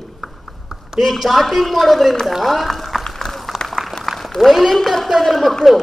ಈ ಚಾಟಿಂಗ್ ಮಾಡೋದ್ರಿಂದ ವೈಲೆಂಟ್ ಆಗ್ತಾ ಇದ್ದಾರೆ ಮಕ್ಕಳು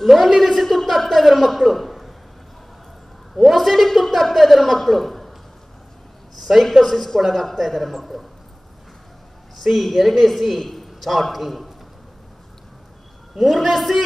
ಲೋನ್ಲಿನೆಸ್ ತುತ್ತಾಗ್ತಾ ಇದ್ದಾರೆ ಮಕ್ಕಳು ಓಸಿಡಿಗೆ ತುತ್ತಾಗ್ತಾ ಇದ್ದಾರೆ ಮಕ್ಕಳು ಸೈಕೋಸಿಸ್ ಒಳಗಾಗ್ತಾ ಇದ್ದಾರೆ ಮಕ್ಕಳು ಸಿ ಎರಡನೇ ಸಿ ಚಾಟಿಂಗ್ ಮೂರನೇ ಸಿ.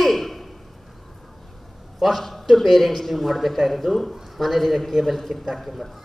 ಫಸ್ಟ್ ಪೇರೆಂಟ್ಸ್ ನೀವು ಮಾಡಬೇಕಾಗಿರೋದು ಮನೆಯಲ್ಲಿರೋ ಕೇಬಲ್ ಕಿತ್ತಾಕಿ ಮತ್ತೆ.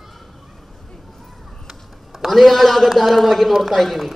ಮನೆ ಹಾಳಾದ ದಾರವಾಗಿ ನೋಡ್ತಾ ಇದ್ದೀವಿ.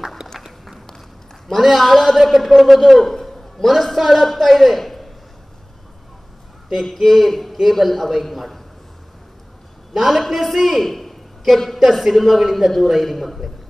ಮನೆ ಹಾಳಾದ್ರೆ ಕಟ್ಕೊಳ್ಬೋದು. ಮನಸ್ಸು ಹಾಳಾಗ್ತಾ ಇದೆ. ಕೇರ್ ಕೇಬಲ್ ಅವಾಯ್ಡ್ ಮಾಡಿ. ನಾಲ್ಕನೇ ಸಿ, ಕೆಟ್ಟ ಸಿನಿಮಾಗಳಿಂದ ದೂರ ಇರಿ ಮಕ್ಕಳಿಗೆ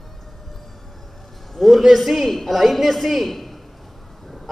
ಮೂರನೇ ಸಿ ಅಲ್ಲ ಐದನೇ ಸಿ.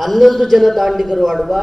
ಹನ್ನೊಂದು ಜನ ದಾಂಡಿಗರು ಆಡುವ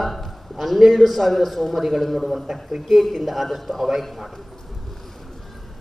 ಹನ್ನೆರಡು ಸಾವಿರ ಸೋಮರಿಗಳು ನೋಡುವಂತ ಕ್ರಿಕೆಟ್ ಇಂದ ಆದಷ್ಟು ಅವಾಯ್ಡ್ ಮಾಡಿ.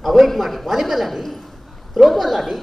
ಅವಾಯ್ಡ್ ಮಾಡಿ, ವಾಲಿಬಾಲ್ ಆಡಿ, ಥ್ರೋಬಾಲ್ ಆಡಿ,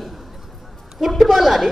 ಫುಟ್ಬಾಲ್ ಆಡಿ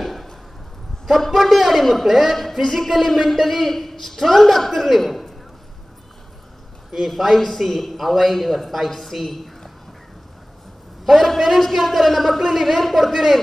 ಕಬಡ್ಡಿ ಆಡಿ ಮಕ್ಕಳೇ, ಫಿಸಿಕಲಿ, ಮೆಂಟಲಿ ಸ್ಟ್ರಾಂಗ್ ಆಗ್ತೀರಿ ನೀವು. ಈ five C avoid your five C ಅವರ ಪೇರೆಂಟ್ಸ್ ಕೇಳ್ತಾರೆ, ನಮ್ಮ ಮಕ್ಕಳಿಗೆ ನೀವೇನು ಕೊಡ್ತೀರಿ?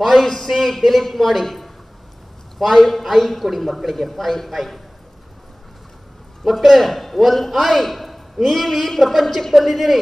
ಫೈವ್ ಸಿ ಡಿಲೀಟ್ ಮಾಡಿ. ಫೈವ್ ಐ ಕೊಡಿ ಮಕ್ಕಳಿಗೆ ಫೈವ್ ಐ ಮಕ್ಕಳೇ ಒನ್ ಐ ನೀವು ಈ ಪ್ರಪಂಚಕ್ಕೆ ಬಂದಿದ್ದೀರಿ.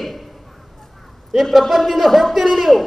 ಈ ಪ್ರಪಂಚದಿಂದ ಹೋಗ್ತೀರಿ ನೀವು.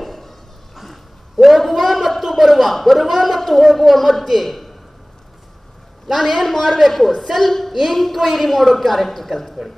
ಹೋಗುವ ಮತ್ತು ಬರುವ ಬರುವ ಮತ್ತು ಹೋಗುವ ಮಧ್ಯೆ ನಾನು ಏನ್ ಮಾಡಬೇಕು? ಸೆಲ್ಫ್ ಎಂಕ್ವೈರಿ ಮಾಡೋ ಕ್ಯಾರೆಕ್ಟರ್ ಕಲ್ತ್ಕೊಳ್ಳಿ.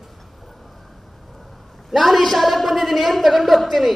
ನಾನು ಈ ಶಾಲೆಗೆ ಬಂದಿದ್ದೀನಿ, ಏನು ತಗೊಂಡು ಹೋಗ್ತೀನಿ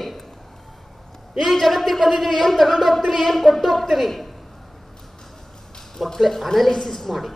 ಈ ಜಗತ್ತಿಗೆ ಬಂದಿದ್ದೀರಿ ಏನು ತಗೊಂಡು ಹೋಗ್ತೀರಿ, ಏನು ಕೊಟ್ಟು ಹೋಗ್ತೀರಿ? ಮಕ್ಕಳೇ ಅನಾಲಿಸಿಸ್ ಮಾಡಿ.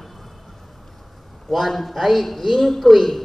ಒನ್ ಐ ಇನ್ಕ್ವೈರಿ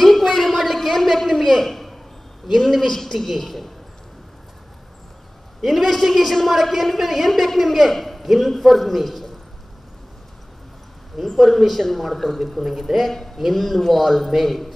ಇನ್ಕ್ವೈರಿ ಮಾಡ್ಲಿಕ್ಕೆ ಏನು ಬೇಕು ನಿಮಗೆ? ಇನ್ವೆಸ್ಟಿಗೇಷನ್ ಇನ್ವೆಸ್ಟಿಗೇಷನ್ ಮಾಡಕ್ಕೆ ಏನು ಏನು ಬೇಕು ನಿಮಗೆ? ಇನ್ಫಾರ್ಮೇಶನ್ ಇನ್ಫಾರ್ಮೇಷನ್ ಮಾಡ್ಕೊಳ್ಬೇಕು ನಂಗಿದ್ರೆ ಇನ್ವಾಲ್ವ್ಮೆಂಟ್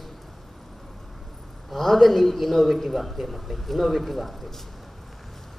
ಆಗ ನೀವು ಇನೋವೇಟಿವ್ ಆಗ್ತೀವಿ ಮಕ್ಕಳಿಗೆ ಇನೋವೇಟಿವ್ ಆಗ್ತೇವೆ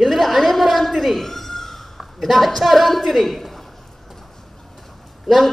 ಇಲ್ಲದ್ರೆ ಹಣೆ ಬರ ಅಂತೀರಿ, ಗ್ರಾಚಾರ ಅಂತೀರಿ. ನನ್ನ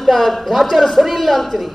ಗ್ರಾಚಾರ ಸರಿ ಇಲ್ಲ ಅಂತೀರಿ.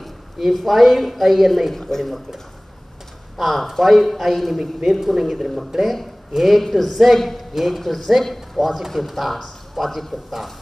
ಈ ಫೈವ್ ಐ ಅನ್ನ ಇಟ್ಕೊಳ್ಳಿ ಮಕ್ಕಳು. ಆ ಫೈವ್ ಐ ನಿಮಗೆ ಬೇಕು ನಂಗಿದ್ರೆ ಮಕ್ಕಳೇ A to Z A to Z positive thoughts positive thoughts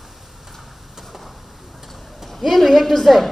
ಏನು A to Z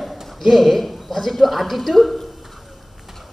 A positive attitude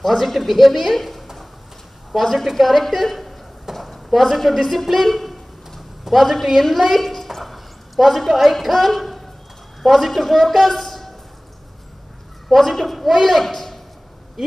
positive behaviour positive character positive discipline positive enlight positive icon positive focus positive toilet.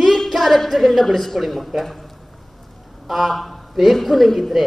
ಈ ಕ್ಯಾರೆಕ್ಟರ್ಗಳನ್ನ ಬೆಳೆಸ್ಕೊಳ್ಳಿ ಮಕ್ಕಳ ಆ ಬೇಕು ನಂಗಿದ್ರೆ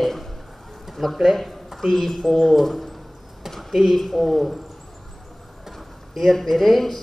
ಮಕ್ಕಳೇ T four T four dear parents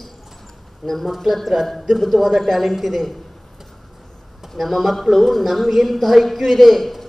ನಮ್ಮ ಮಕ್ಕಳ ಹತ್ರ ಅದ್ಭುತವಾದ ಟ್ಯಾಲೆಂಟ್ ಇದೆ. ನಮ್ಮ ಮಕ್ಕಳು ನಮಗಿಂತ ಐಕ್ಯೂ ಇದೆ.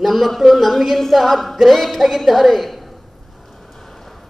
ನಮ್ಮ ಮಕ್ಕಳು ನಮಗಿಂತ ಗ್ರೇಟ್ ಆಗಿದ್ದಾರೆ.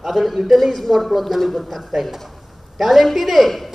ಅದನ್ನು ಯುಟಿಲೈಸ್ ಮಾಡ್ಕೊಳ್ಳೋದು ನಮಗೆ ಗೊತ್ತಾಗ್ತಾ ಇಲ್ಲ. ಟ್ಯಾಲೆಂಟ್ ಇದೆ.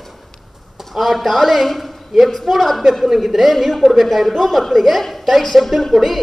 ಆ ಟ್ಯಾಲೆಂಟ್ ಎಕ್ಸ್ಪೋರ್ಟ್ ಆಗಬೇಕು ನಂಗಿದ್ರೆ ನೀವು ಕೊಡ್ಬೇಕಾಗಿರೋದು ಮಕ್ಕಳಿಗೆ ಟೈಟ್ ಶೆಡ್ಯೂಲ್ ಕೊಡಿ.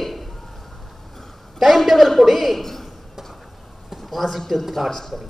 ಟೈಮ್ ಟೇಬಲ್ ಕೊಡಿ. ಪಾಸಿಟಿವ್ ಥಾಟ್ಸ್ ಕೊಡಿ.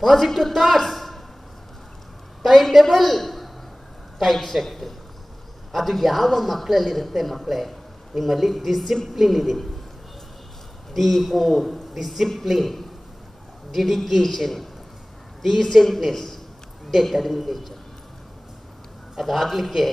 Positive thoughts. Time table. Tight sector ಅದು ಯಾವ ಮಕ್ಕಳಲ್ಲಿರುತ್ತೆ ಮಕ್ಕಳೇ? ನಿಮ್ಮಲ್ಲಿ ಡಿಸಿಪ್ಲಿನ್ ಇದೆ. D O discipline dedication decentness determination ಅದಾಗಲಿಕ್ಕೆ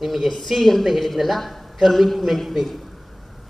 ನಿಮಗೆ ಸಿ ಅಂತ ಹೇಳಿದ್ನಲ್ಲ ಕಮಿಟ್ಮೆಂಟ್ ಬೇಕು.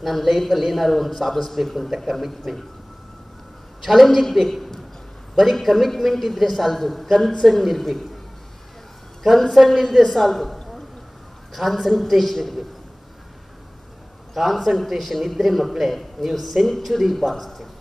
ನನ್ನ ಲೈಫಲ್ಲಿ ಏನಾದ್ರು ಒಂದು ಸಾಧಿಸ್ಬೇಕು ಅಂತ ಕಮಿಟ್ಮೆಂಟ್ ಚಾಲೆಂಜಿಗೆ ಬೇಕು. ಬರೀ ಕಮಿಟ್ಮೆಂಟ್ ಇದ್ದರೆ ಸಾಲದು ಕನ್ಸರ್ನ್ ಇರಬೇಕು. ಕನ್ಸರ್ನ್ ಸಾಲದು ಕಾನ್ಸಂಟ್ರೇಷನ್ ಇರಬೇಕು ಕಾನ್ಸಂಟ್ರೇಷನ್ ಇದ್ರೆ ಮಕ್ಕಳೇ, ನೀವು ಸೆಂಚುರಿ ಬಾರಿಸ್ತೀವಿ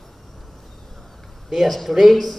ಡಿ ಆರ್ ಸ್ಟೂಡೆಂಟ್ಸ್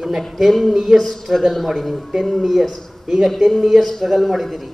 ಇನ್ನು ಟೆನ್ ಇಯರ್ಸ್ ಸ್ಟ್ರಗಲ್ ಮಾಡಿ ನೀವು ಟೆನ್ ಇಯರ್ಸ್ ಈಗ ಟೆನ್ ಇಯರ್ಸ್ ಸ್ಟ್ರಗಲ್ ಮಾಡಿದ್ದೀರಿ.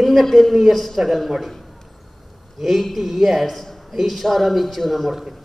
ಇನ್ನು ಟೆನ್ ಇಯರ್ಸ್ ಸ್ಟ್ರಗಲ್ ಮಾಡಿ. ಏಯ್ಟಿ ಇಯರ್ಸ್ ಐಷಾರಾಮಿ ಜೀವನ ಮಾಡ್ತೀರಿ.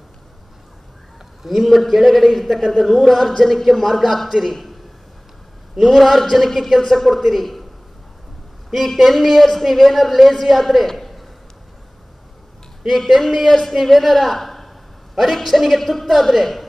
ನಿಮ್ಮ ಕೆಳಗಡೆ ಇರ್ತಕ್ಕಂಥ ನೂರಾರು ಜನಕ್ಕೆ ಮಾರ್ಗ ಹಾಕ್ತೀರಿ. ನೂರಾರು ಜನಕ್ಕೆ ಕೆಲಸ ಕೊಡ್ತೀರಿ. ಈ ಟೆನ್ ಇಯರ್ಸ್ ನೀವೇನಾರು ಲೇಸಿ ಆದ್ರೆ, ಈ ಟೆನ್ ಇಯರ್ಸ್ ನೀವೇನಾರ ಅಡಿಕ್ಷನ್ಗೆ ತುತ್ತಾದ್ರೆ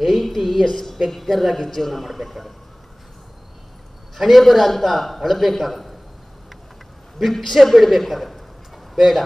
ಏಯ್ಟಿ ಇಯರ್ಸ್ ಬೆಗ್ಗರಾಗಿ ಜೀವನ ಮಾಡಬೇಕಾಗುತ್ತೆ. ಹಣೆ ಬರ ಅಂತ ಅಳಬೇಕಾಗುತ್ತೆ. ಭಿಕ್ಷೆ ಬಿಡಬೇಕಾಗತ್ತೆ ಬೇಡ.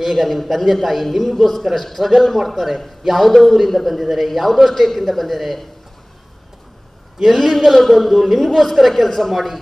ಈಗ ನಿಮ್ಮ ತಂದೆ ತಾಯಿ ನಿಮಗೋಸ್ಕರ ಸ್ಟ್ರಗಲ್ ಮಾಡ್ತಾರೆ. ಯಾವುದೋ ಊರಿಂದ ಬಂದಿದ್ದಾರೆ, ಯಾವುದೋ ಸ್ಟೇಟಿಂದ ಬಂದಿದ್ದಾರೆ. ಎಲ್ಲಿಂದಲೋ ಬಂದು ನಿಮಗೋಸ್ಕರ ಕೆಲಸ ಮಾಡಿ,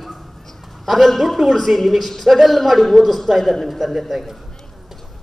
ಅದರಲ್ಲಿ ದುಡ್ಡು ಉಳಿಸಿ ನಿಮಗೆ ಸ್ಟ್ರಗಲ್ ಮಾಡಿ ಓದಿಸ್ತಾ ಇದ್ದಾರೆ ನಿಮ್ಮ ತಂದೆ ತಾಯಿಗಳು.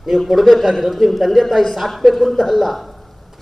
ನೀವು ಕೊಡಬೇಕಾಗಿರೋದು ನಿಮ್ಮ ತಂದೆ ತಾಯಿ ಸಾಕಬೇಕು ಅಂತ ಅಲ್ಲ,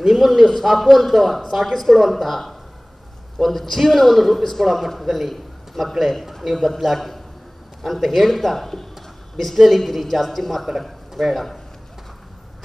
ನಿಮ್ಮನ್ನು ನೀವು ಸಾಕುವಂತ, ಸಾಕಿಸ್ಕೊಳ್ಳುವಂತಹ ಒಂದು ಜೀವನವನ್ನು ರೂಪಿಸ್ಕೊಳ್ಳೋ ಮಟ್ಟದಲ್ಲಿ ಮಕ್ಕಳೇ, ನೀವು ಬದಲಾಗಿ ಅಂತ ಹೇಳ್ತಾ ಬಿಸಿಲಲ್ಲಿದ್ದೀರಿ ಜಾಸ್ತಿ ಮಾತಾಡೋಕ್ಕೆ ಬೇಡ.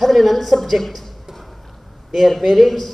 ಆದರೆ ನನ್ನ ಸಬ್ಜೆಕ್ಟ್ ಡಿಯರ್ ಪೇರೆಂಟ್ಸ್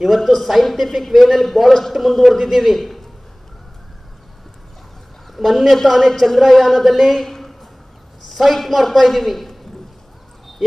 ಇವತ್ತು ಸೈಂಟಿಫಿಕ್ ವೇನಲ್ಲಿ ಬಹಳಷ್ಟು ಮುಂದುವರೆದಿದ್ದೀವಿ. ಮೊನ್ನೆ ತಾನೇ ಚಂದ್ರಯಾನದಲ್ಲಿ ಸೈಟ್ ಮಾಡ್ತಾ ಇದ್ದೀವಿ.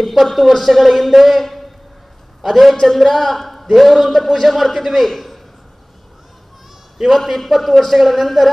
ಇಪ್ಪತ್ತು ವರ್ಷಗಳ ಹಿಂದೆ ಅದೇ ಚಂದ್ರ ದೇವರು ಅಂತ ಪೂಜೆ ಮಾಡ್ತಿದ್ವಿ. ಇವತ್ತು ಇಪ್ಪತ್ತು ವರ್ಷಗಳ ನಂತರ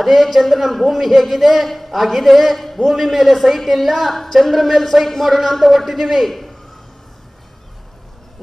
ಅದೇ ಚಂದ್ರ ನಮ್ಮ ಭೂಮಿ ಹೇಗಿದೆ, ಆಗಿದೆ, ಭೂಮಿ ಮೇಲೆ ಸೈಟ್ ಇಲ್ಲ, ಚಂದ್ರ ಮೇಲೆ ಸೈಟ್ ಮಾಡೋಣ ಅಂತ ಹೊರಟಿದ್ದೀವಿ.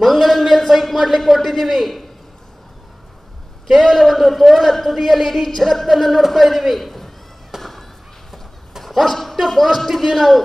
ಮಂಗಳನ ಮೇಲೆ ಸೈಟ್ ಮಾಡ್ಲಿಕ್ಕೆ ಕೊಟ್ಟಿದ್ದೀವಿ ಕೇವಲ ಒಂದು ತೋಳ ತುದಿಯಲ್ಲಿ ಇಡೀ ಜಗತ್ತನ್ನು ನೋಡ್ತಾ ಇದ್ದೀವಿ. ಫಸ್ಟ್ ಫಾಸ್ಟ್ ಇದ್ದೀವಿ ನಾವು.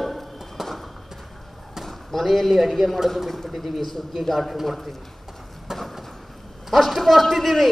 ಮನೆಯಲ್ಲಿ ಅಡಿಗೆ ಮಾಡೋದು ಬಿಟ್ಬಿಟ್ಟಿದ್ದೀವಿ, ಸುಗ್ಗಿಗೆ ಆರ್ಡರ್ ಮಾಡ್ತೀವಿ. ಫಸ್ಟ್ ಫಾಸ್ಟ್ ಇದ್ದೀವಿ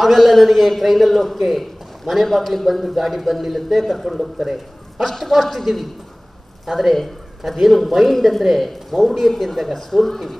ಆಗಲ್ಲ ನನಗೆ ಟ್ರೈನಲ್ಲಿ ಹೋಗಕ್ಕೆ ಮನೆ ಬಾಗ್ಲಿಗೆ ಬಂದು ಗಾಡಿ ಬಂದಿಲ್ಲದೆ ಕರ್ಕೊಂಡು ಹೋಗ್ತಾರೆ. ಫಸ್ಟ್ ಫಾಸ್ಟ್ ಇದ್ದೀವಿ ಆದರೆ ಅದೇನು ಮೈಂಡ್ ಅಂದರೆ ಮೌಢ್ಯತೆ ಅಂದಾಗ ಸೋಲ್ತೀವಿ.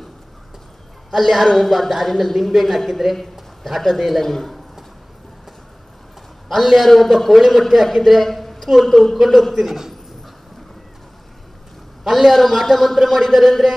ಅಲ್ಲಿ ಯಾರೋ ಒಬ್ಬ ದಾರಿನಲ್ಲಿ ನಿಂಬೆಹಣ್ಣು ಹಾಕಿದ್ರೆ, ದಾಟದೇ ಇಲ್ಲ ನೀವು ಅಲ್ಲಿ ಯಾರೋ ಒಬ್ಬ ಕೋಳಿ ಮೊಟ್ಟೆ ಹಾಕಿದ್ರೆ, ಥೂ ಅಂತ ಹೋಗ್ತೀರಿ ಅಲ್ಲಿ ಯಾರು ಮಾಟ ಮಂತ್ರ ಮಾಡಿದ್ದಾರೆ ಅಂದ್ರೆ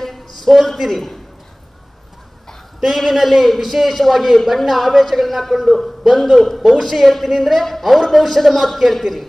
ಸೋಲ್ತೀರಿ ಟಿವಿನಲ್ಲಿ ವಿಶೇಷವಾಗಿ ಬಣ್ಣ ಆವೇಶಗಳನ್ನ ಹಾಕೊಂಡು ಬಂದು ಭವಿಷ್ಯ ಹೇಳ್ತೀನಿ ಅಂದ್ರೆ, ಅವ್ರ ಭವಿಷ್ಯದ ಮಾತು ಕೇಳ್ತೀರಿ.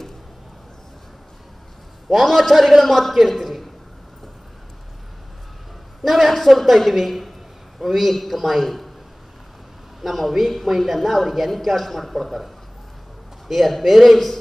ವಾಮಾಚಾರಿಗಳ ಮಾತು ಕೇಳ್ತೀರಿ. ನಾವು ಯಾಕೆ ಸೋಲ್ತಾ ಇದ್ದೀವಿ? ವೀಕ್ ಮೈಂಡ್ ನಮ್ಮ ವೀಕ್ ಮೈಂಡನ್ನು ಅವ್ರಿಗೆ ಎನ್ಕ್ಯಾಶ್ ಮಾಡ್ಕೊಡ್ತಾರೆ. ಡಿಯರ್ ಪೇರೆಂಟ್ಸ್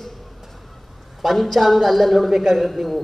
ಪಂಚಾಂಗ ಅಲ್ಲ ನೋಡಬೇಕಾಗಿರೋದು ನೀವು.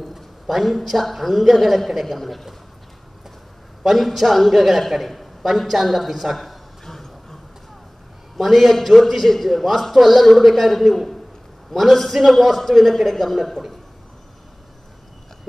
ಪಂಚ ಅಂಗಗಳ ಕಡೆ ಗಮನ ಕೊಡಿ. ಪಂಚ ಅಂಗಗಳ ಕಡೆ. ಪಂಚಾಂಗ ಬಿಸಾಕು. ಮನೆಯ ಜ್ಯೋತಿಷ ವಾಸ್ತು ಅಲ್ಲ ನೋಡಬೇಕಾಗಿರೋದು ನೀವು. ಮನಸ್ಸಿನ ವಾಸ್ತುವಿನ ಕಡೆ ಗಮನ ಕೊಡಿ.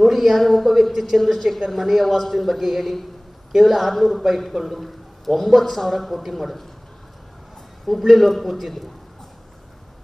ನೋಡಿ, ಯಾರೋ ಒಬ್ಬ ವ್ಯಕ್ತಿ ಚಂದ್ರಶೇಖರ್ ಮನೆಯ ವಾಸ್ತುವಿನ ಬಗ್ಗೆ ಹೇಳಿ, ಕೇವಲ ಆರ್ನೂರು ರೂಪಾಯಿ ಇಟ್ಕೊಂಡು ಒಂಬತ್ತು ಸಾವಿರ ಕೋಟಿ ಮಾಡಿದ್ರು. ಹುಬ್ಳಿಲಿ ಹೋಗಿ ಕೂತಿದ್ರು.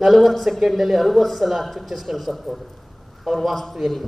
ನಲವತ್ತು ಸೆಕೆಂಡಲ್ಲಿ ಅರವತ್ತು ಸಲ ಚುಚ್ಚಿಸ್ಕೊಂಡು ಸತ್ತೋದು ಅವ್ರ ವಾಸ್ತು ಎಲ್ಲಿ?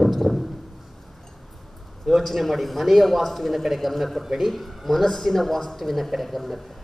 ಯೋಚನೆ ಮಾಡಿ, ಮನೆಯ ವಾಸ್ತುವಿನ ಕಡೆ ಗಮನ ಕೊಡಬೇಡಿ, ಮನಸ್ಸಿನ ವಾಸ್ತುವಿನ ಕಡೆ ಗಮನ ಕೊಡಿ.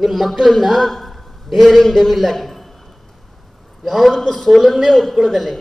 ನಿಮ್ಮ ಮಕ್ಕಳನ್ನ ಡೇರಿಂಗ್ ಡೆವಿಲ್ ಆಗಿ, ಯಾವುದಕ್ಕೂ ಸೋಲನ್ನೇ ಒಪ್ಕೊಳ್ಳೋದಲ್ಲೇ.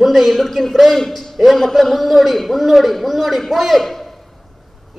ಮುಂದೆ ಈ ಇನ್ ಫ್ರಂಟ್ ಏ ಮಕ್ಕಳ, ಮುನ್ನೋಡಿ ಮುನ್ನೋಡಿ ಮುನ್ನೋಡಿ ಪೋಯೆಟ್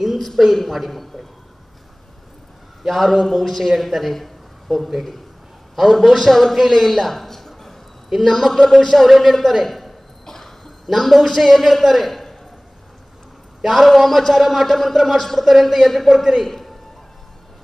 ಇನ್ಸ್ಪೈರ್ ಮಾಡಿ ಮಕ್ಕಳಿಗೆ ಯಾರೋ ಭವಿಷ್ಯ ಹೇಳ್ತಾರೆ, ಹೋಗಬೇಡಿ. ಅವ್ರ ಭವಿಷ್ಯ ಅವ್ರ ಕೈಲೇ ಇಲ್ಲ. ಇನ್ನು ನಮ್ಮ ಮಕ್ಕಳ ಭವಿಷ್ಯ ಅವ್ರೇನು ಹೇಳ್ತಾರೆ? ನಮ್ಮ ಭವಿಷ್ಯ ಏನು ಹೇಳ್ತಾರೆ? ಯಾರೋ ವಾಮಾಚಾರ, ಮಾಟ, ಮಂತ್ರ ಮಾಡಿಸ್ಬಿಡ್ತಾರೆ ಅಂತ ಎದ್ರಿಕೊಳ್ತೀರಿ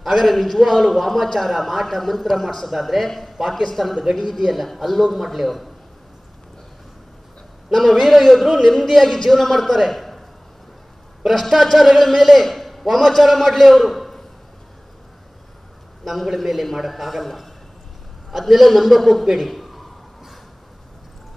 ಹಾಗಾದ್ರೆ ನಿಜವಾಗಲು ವಾಮಾಚಾರ, ಮಾಟ, ಮಂತ್ರ ಮಾಡಿಸೋದಾದ್ರೆ ಪಾಕಿಸ್ತಾನದ ಗಡಿ ಇದೆಯಲ್ಲ, ಅಲ್ಲೋಗಿ ಮಾಡಲಿ ಅವರು. ನಮ್ಮ ವೀರ ಯೋಧರು ನೆಮ್ಮದಿಯಾಗಿ ಜೀವನ ಮಾಡ್ತಾರೆ. ಭ್ರಷ್ಟಾಚಾರಗಳ ಮೇಲೆ ವಾಮಾಚಾರ ಮಾಡಲಿ ಅವರು. ನಮ್ಗಳ ಮೇಲೆ ಮಾಡೋಕ್ಕಾಗಲ್ಲ. ಅದನ್ನೆಲ್ಲ ನಂಬಕ್ಕೆ ಹೋಗ್ಬೇಡಿ.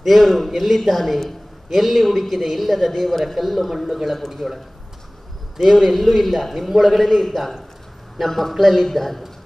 ದೇವರು ಎಲ್ಲಿದ್ದಾನೆ, ಎಲ್ಲಿ ಹುಡುಕಿದೆ ಇಲ್ಲದ ದೇವರ ಕಲ್ಲು ಮಣ್ಣುಗಳ ಗುಡಿಯೊಳಗೆ. ದೇವರು ಎಲ್ಲೂ ಇಲ್ಲ, ನಿಮ್ಮೊಳಗಡೆನೇ ಇದ್ದಾನೆ, ನಮ್ಮ ಮಕ್ಕಳಲ್ಲಿದ್ದಾನೆ.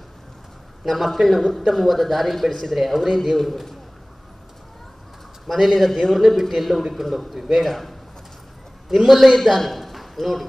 ನಮ್ಮ ಮಕ್ಕಳನ್ನ ಉತ್ತಮವಾದ ದಾರಿಯಲ್ಲಿ ಬೆಳೆಸಿದರೆ ಅವರೇ ದೇವರು. ಮನೇಲಿರೋ ದೇವ್ರನ್ನೇ ಬಿಟ್ಟು ಎಲ್ಲ ಹುಡುಕೊಂಡು ಹೋಗ್ತೀವಿ. ಬೇಡ. ನಿಮ್ಮಲ್ಲೇ ಇದ್ದಾನೆ. ನೋಡಿ.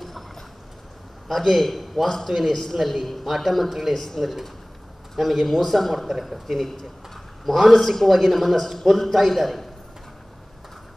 ಹಾಗೆ ವಾಸ್ತುವಿನ ಹೆಸರಿನಲ್ಲಿ, ಮಾಟಮಂತ್ರಗಳ ಹೆಸರಿನಲ್ಲಿ ನಮಗೆ ಮೋಸ ಮಾಡ್ತಾರೆ ಪ್ರತಿನಿತ್ಯ. ಮಾನಸಿಕವಾಗಿ ನಮ್ಮನ್ನು ಕೊಲ್ತಾ ಇದ್ದಾರೆ.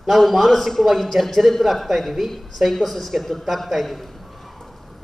ನಾವು ಮಾನಸಿಕವಾಗಿ ಜರ್ಜರಿತರಾಗ್ತಾ ಇದ್ದೀವಿ ಸೈಕೋಸಿಸ್ಗೆ ತುತ್ತಾಗ್ತಾ ಇದ್ದೀವಿ.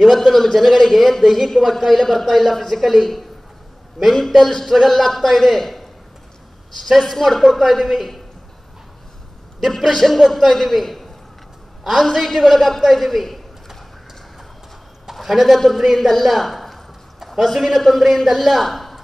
ಇವತ್ತು ನಮ್ಮ ಜನಗಳಿಗೆ ದೈಹಿಕವಾಗಿ ಕಾಯಿಲೆ ಬರ್ತಾ ಇಲ್ಲ ಫಿಸಿಕಲಿ ಮೆಂಟಲ್ ಸ್ಟ್ರಗಲ್ ಆಗ್ತಾ ಇದೆ. ಸ್ಟ್ರೆಸ್ ಮಾಡ್ಕೊಳ್ತಾ ಇದ್ದೀವಿ. ಡಿಪ್ರೆಷನ್ಗೆ ಹೋಗ್ತಾ ಇದ್ದೀವಿ. ಆನ್ಸೈಟಿ ಒಳಗಾಗ್ತಾ ಇದ್ದೀವಿ. ಹಣದ ತೊಂದರೆಯಿಂದಲ್ಲ, ಹಸುವಿನ ತೊಂದರೆಯಿಂದಲ್ಲ,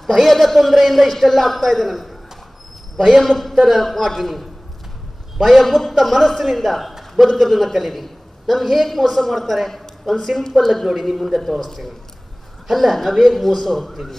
ಭಯದ ತೊಂದರೆಯಿಂದ ಇಷ್ಟೆಲ್ಲ ಆಗ್ತಾ ಇದೆ ನಮಗೆ. ಭಯಮುಕ್ತರಾಗಿ ನೀವು. ಭಯಮುಕ್ತ ಮನಸ್ಸಿನಿಂದ ಬದುಕೋದನ್ನು ಕಲೀರಿ ನಮ್ಗೆ ಹೇಗೆ ಮೋಸ ಮಾಡ್ತಾರೆ? ಒಂದು ಸಿಂಪಲ್ ಆಗಿ ನೋಡಿ ನಿಮ್ಮ ಮುಂದೆ ತೋರಿಸ್ತೀನಿ. ಅಲ್ಲ, ನಾವು ಹೇಗೆ ಮೋಸ ಹೋಗ್ತೀವಿ?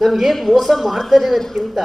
ನಮ್ಗೆ ಹೇಗೆ ಮೋಸ ಮಾಡ್ತಾರೆ ಅನ್ನೋದಕ್ಕಿಂತ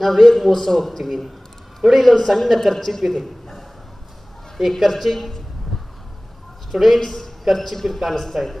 ನಾವು ಹೇಗೆ ಮೋಸ ಹೋಗ್ತೀವಿ? ನೋಡಿ ಇಲ್ಲೊಂದು ಸಣ್ಣ ಖರ್ಚಿಪ್ ಇದೆ ಈ ಖರ್ಚಿ ಸ್ಟೂಡೆಂಟ್ಸ್ ಖರ್ಚಿಪ್ ಕಾಣಿಸ್ತಾ ಇದೆ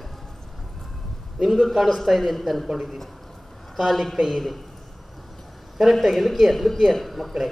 ನಿಮಗೂ ಕಾಣಿಸ್ತಾ ಇದೆ ಅಂತ ಅಂದ್ಕೊಂಡಿದ್ದೀನಿ ಕಾಲಿಗೆ ಕೈ ಇದೆ. ಕರೆಕ್ಟಾಗಿ ಲುಕಿಯರ್ ಲುಕಿಯರ್ ಮಕ್ಕಳೇ.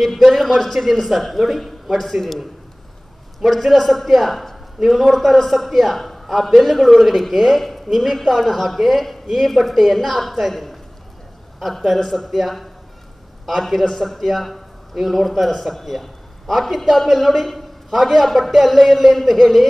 ಈ ಬೆರಳು ಮಡಿಸಿದ್ದೀನಿ ಸರ್. ನೋಡಿ ಮಡಿಸಿದ್ದೀನಿ ಮಡಿಸಿರೋ ಸತ್ಯ, ನೀವು ನೋಡ್ತಾ ಇರೋ ಸತ್ಯ, ಆ ಬೆಲ್ಲುಗಳ ಒಳಗಡೆಗೆ ನಿಮಗೆ ಕಾಣೋ ಹಾಗೆ ಈ ಬಟ್ಟೆಯನ್ನು ಹಾಕ್ತಾ ಇದ್ದೀನಿ. ಹಾಕ್ತಾ ಇರೋ ಸತ್ಯ, ಹಾಕಿರೋ ಸತ್ಯ ನೀವು ನೋಡ್ತಾ ಇರೋ ಸತ್ಯ. ಹಾಕಿದ್ದಾದ್ಮೇಲೆ ನೋಡಿ, ಹಾಗೆ ಆ ಬಟ್ಟೆ ಅಲ್ಲೇ ಇರಲಿ ಅಂತ ಹೇಳಿ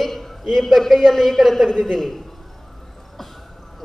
ಈ ಕೈಯನ್ನು ಈ ಕಡೆ ತೆಗೆದಿದ್ದೀನಿ.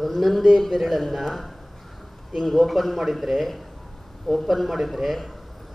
ಒಂದೊಂದೇ ಬೆರಳನ್ನು ಹಿಂಗೆ ಓಪನ್ ಮಾಡಿದರೆ ಓಪನ್ ಮಾಡಿದರೆ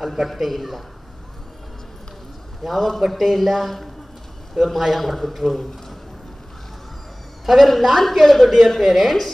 ಅಲ್ಲಿ ಬಟ್ಟೆ ಇಲ್ಲ. ಯಾವಾಗ ಬಟ್ಟೆ ಇಲ್ಲ? ಇವ್ರು ಮಾಯ ಮಾಡಿಬಿಟ್ರು. ಹಾಗಾದ್ರೆ ನಾನು ಕೇಳೋದು, ಡಿಯರ್ ಪೇರೆಂಟ್ಸ್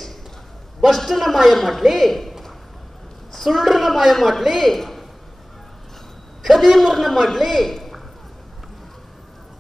ಬಸ್ಟನ್ನ ಮಾಯ ಮಾಡಲಿ ಸುಳ್ಳರನ್ನ ಮಾಯ ಮಾಡ್ಲಿ ಖದೀಮರನ್ನ ಮಾಡಲಿ.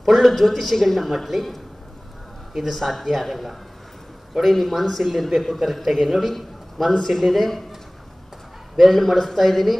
ಪೊಳ್ಳು ಜ್ಯೋತಿಷಿಗಳನ್ನ ಮಾಡಲಿ. ಇದು ಸಾಧ್ಯ ಆಗಲ್ಲ. ನೋಡಿ, ನಿಮ್ಮ ಮನಸ್ಸಿಲ್ಲಿರಬೇಕು ಕರೆಕ್ಟಾಗಿ ನೋಡಿ ಮನಸ್ಸಿಲ್ಲಿದೆ ಬೆರಳು ಮಡಿಸ್ತಾ ಇದ್ದೀನಿ.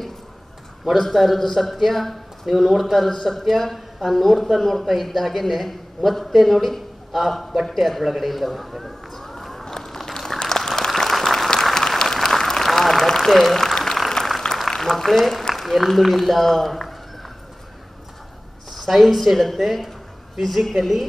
ಮಡಿಸ್ತಾ ಇರೋದು ಸತ್ಯ. ನೀವು ನೋಡ್ತಾ ಇರೋದು ಸತ್ಯ. ಆ ನೋಡ್ತಾ ನೋಡ್ತಾ ಇದ್ದ ಹಾಗೇನೆ ಮತ್ತೆ ನೋಡಿ ಆ ಬಟ್ಟೆ ಅದರೊಳಗಡೆ ಇಲ್ಲ ಬರುತ್ತೆ. ಆ ಬಟ್ಟೆ ಮಕ್ಕಳೇ ಎಲ್ಲೂ ಇಲ್ಲ. ಸೈನ್ಸ್ ಹೇಳುತ್ತೆ ಫಿಸಿಕಲಿ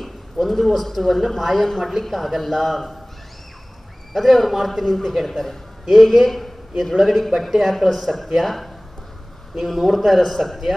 ಒಂದು ವಸ್ತುವನ್ನು ಮಾಯ ಮಾಡಲಿಕ್ಕೆ ಆಗಲ್ಲ ಆದರೆ ಅವ್ರು ಮಾಡ್ತೀನಿ ಅಂತ ಹೇಳ್ತಾರೆ. ಹೇಗೆ? ಇದ್ರೊಳಗಡೆ ಬಟ್ಟೆ ಹಾಕೊಳ್ಳೋ ಸತ್ಯ, ನೀವು ನೋಡ್ತಾ ಇರೋ ಸತ್ಯ.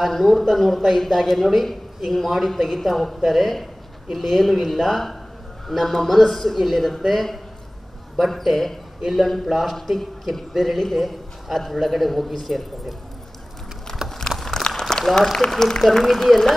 ಆ ನೋಡ್ತಾ ನೋಡ್ತಾ ಇದ್ದಾಗೆ ನೋಡಿ ಹಿಂಗೆ ಮಾಡಿ ತೆಗಿತಾ ಹೋಗ್ತಾರೆ. ಇಲ್ಲೇನೂ ಇಲ್ಲ. ನಮ್ಮ ಮನಸ್ಸು ಇಲ್ಲಿರುತ್ತೆ. ಬಟ್ಟೆ ಇಲ್ಲೊಂದು ಪ್ಲಾಸ್ಟಿಕ್ ಕೆಬ್ಬೆರಳಿದೆ, ಅದರೊಳಗಡೆ ಹೋಗಿ ಸೇರ್ಕೊಂಡಿರುತ್ತೆ ಪ್ಲಾಸ್ಟಿಕ್ ಇದು ಕಮ್ಮಿ ಇದೆಯಲ್ಲ,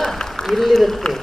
ಇಲ್ಲಿರುತ್ತೆ.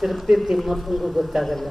ತಿರುಪ್ತಿ ತಿಮ್ಮಪ್ಪನಿಗೂ ಗೊತ್ತಾಗಲ್ಲ.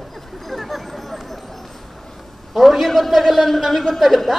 ಅವ್ರಿಗೆ ಗೊತ್ತಾಗಲ್ಲ ಅಂದ್ರೆ ನಮಗೆ ಗೊತ್ತಾಗತ್ತಾ?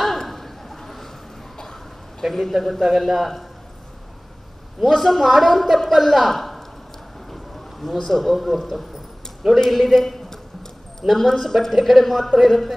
ಖಂಡಿತ ಗೊತ್ತಾಗಲ್ಲ. ಮೋಸ ಮಾಡೋರು ತಪ್ಪಲ್ಲ. ಮೋಸ ಹೋಗುವ ತಪ್ಪು. ನೋಡಿ, ಇಲ್ಲಿದೆ. ನಮ್ಮ ಮನಸ್ಸು ಬಟ್ಟೆ ಕಡೆ ಮಾತ್ರ ಇರುತ್ತೆ.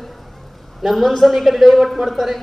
ನಮ್ಮ ಮನಸ್ಸನ್ನು ಈ ಕಡೆ ಡೈವರ್ಟ್ ಮಾಡ್ತಾರೆ.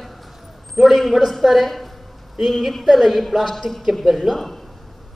ನೋಡಿ, ಹಿಂಗೆ ಮಡಿಸ್ತಾರೆ. ಹಿಂಗಿತ್ತಲ್ಲ ಈ ಪ್ಲಾಸ್ಟಿಕ್ ಕೆಬ್ಬೆರಳು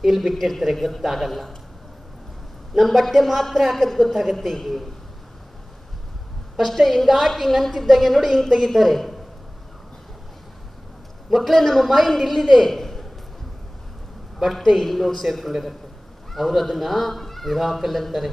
ಇಲ್ಲಿ ಬಿಟ್ಟಿರ್ತಾರೆ ಗೊತ್ತಾಗಲ್ಲ. ನಮ್ಮ ಬಟ್ಟೆ ಮಾತ್ರ ಹಾಕೋದು ಗೊತ್ತಾಗತ್ತೆ ಈಗ ಅಷ್ಟೇ ಹಿಂಗಾಕಿ ಹಿಂಗೆ ಅಂತಿದ್ದಂಗೆ ನೋಡಿ ಹಿಂಗೆ ತೆಗಿತಾರೆ. ಮಕ್ಕಳೇ ನಮ್ಮ ಮೈಂಡ್ ಇಲ್ಲಿದೆ. ಬಟ್ಟೆ ಇಲ್ಲೋಗಿ ಸೇರ್ಕೊಂಡಿರತ್ತೆ. ಅವರು ಅದನ್ನ ವಿರಾಕಲ್ ಅಂತಾರೆ.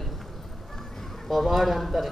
ಪವಾಡ ಅಂತಾರೆ.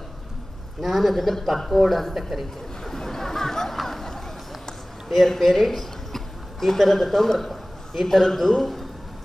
ನಾನು ಅದನ್ನು ಪಕೋಡ ಅಂತ ಕರಿತೇನೆ. ದೇರ್ ಪೇರೆಂಟ್ಸ್ ಈ ಥರದ್ದು ತೊಂದ್ರಪ್ಪ. ಈ ಥರದ್ದು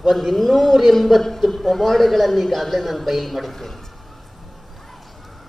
ಒಂದು ಇನ್ನೂರ ಎಂಬತ್ತು ಪವಾಡಗಳನ್ನು ಈಗಾಗಲೇ ನಾನು ಬಯಲು ಮಾಡಿದ್ದೇನೆ.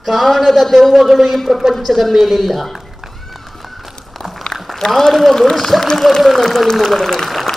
ಕಾಣದ ದೆವ್ವಗಳು ಈ ಪ್ರಪಂಚದ ಮೇಲಿಲ್ಲ. ಕಾಡುವ ಮನುಷ್ಯ ದೆವ್ವಗಳು ನಮ್ಮ ನಿಮ್ಮ ನಡುವೆ ಇದ್ದಾವೆ.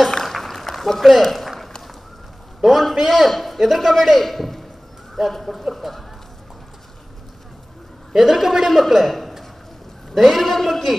ಎಸ್ ಮಕ್ಕಳೇ ಡೋಂಟ್ ಫಿಯರ್ ಎದುರ್ಕೋಬೇಡಿ ಹೆದರ್ಕೋಬೇಡಿ ಮಕ್ಕಳೇ. ಧೈರ್ಯವಾಗಿ ಮಕ್ಕಿ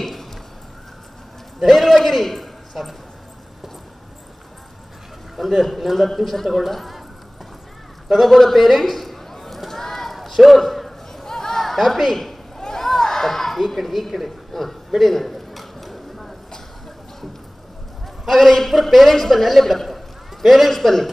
ಧೈರ್ಯವಾಗಿರಿ. ಒಂದು ಇನ್ನೊಂದು ಹತ್ತು ನಿಮಿಷ ತಗೊಳ್ಳ. ತಗೋಬೋದ ಪೇರೆಂಟ್ಸ್ ಶೋರ್ ಹ್ಯಾಪಿ ಈ ಕಡೆ ಈ ಕಡೆ. ಹಾಂ, ಬಿಡಿ ನನಗೆ ಹಾಗಾದ್ರೆ ಇಬ್ಬರು ಪೇರೆಂಟ್ಸ್ ಬನ್ನಿ, ಅಲ್ಲೇ ಬಿಡಪ್ಪ. ಪೇರೆಂಟ್ಸ್ ಬನ್ನಿ.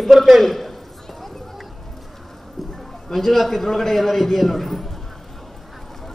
ಇಬ್ಬರು ಪೇರೆಂಟ್ಸ್ ಮಂಜುನಾಥ್, ಇದ್ರೊಳಗಡೆ ಏನಾರು ಇದೆಯಾ ನೋಡಿ?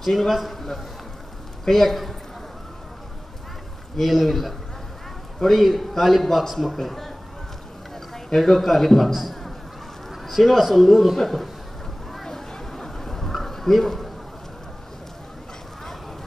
ಶ್ರೀನಿವಾಸ್, ಕೈಯಕ್? ಏನೂ ಇಲ್ಲ. ನೋಡಿ ಖಾಲಿ ಬಾಕ್ಸ್ ಮಕ್ಕಳು. ಎರಡು ಖಾಲಿ ಬಾಕ್ಸ್. ಶ್ರೀನಿವಾಸ ಒಂದು ನೂರು ರೂಪಾಯಿ ಕೊಡು. ನೀವು.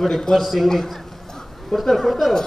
ನೋಡಿ, ಪರ್ಸ್ ಹೆಂಗೈತೆ? ಕೊಡ್ತಾರೆ ಕೊಡ್ತಾರೆ.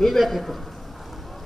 ನೀವು ಯಾಕೆ ಕೊಡ್ತಾರೆ?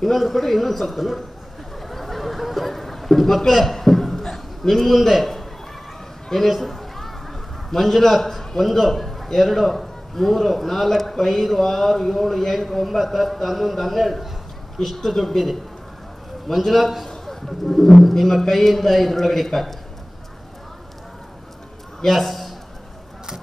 ಇನ್ನೊಂದು ಕೊಡಿ ಇನ್ನೊಂದು ಸ್ವಲ್ಪ ನೋಡಿ. ಮಕ್ಕಳೇ ನಿಮ್ಮ ಮುಂದೆ. ಏನು ಹೆಸರು? ಮಂಜುನಾಥ್, ಒಂದು, ಎರಡು ಮೂರು, ನಾಲ್ಕು, ಐದು, ಆರು, ಏಳು, ಎಂಟು, ಒಂಬತ್ತು, ಹತ್ತು, ಹನ್ನೊಂದು, ಹನ್ನೆರಡು. ಇಷ್ಟು ದುಡ್ಡಿದೆ. ಮಂಜುನಾಥ್, ನಿಮ್ಮ ಕೈಯಿಂದ ಇದ್ರೊಳಗಡೆ ಕಟ್ಟಿ ಎಸ್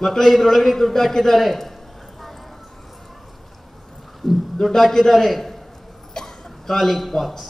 ಮಕ್ಕಳ, ಇದ್ರೊಳಗಡೆ ದುಡ್ಡು ಹಾಕಿದ್ದಾರೆ. ದುಡ್ಡು ಹಾಕಿದ್ದಾರೆ. ಖಾಲಿ ಬಾಕ್ಸ್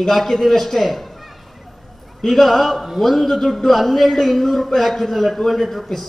ಈಗ ಹಾಕಿದ್ದೀರಷ್ಟೇ. ಈಗ ಒಂದು ದುಡ್ಡು ಹನ್ನೆರಡು ಇನ್ನೂರು ರೂಪಾಯಿ ಹಾಕಿದ್ರಲ್ಲ two hundred rupees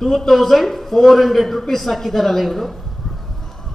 two thousand four hundred rupees ಹಾಕಿದಾರಲ್ಲ ಇವರು?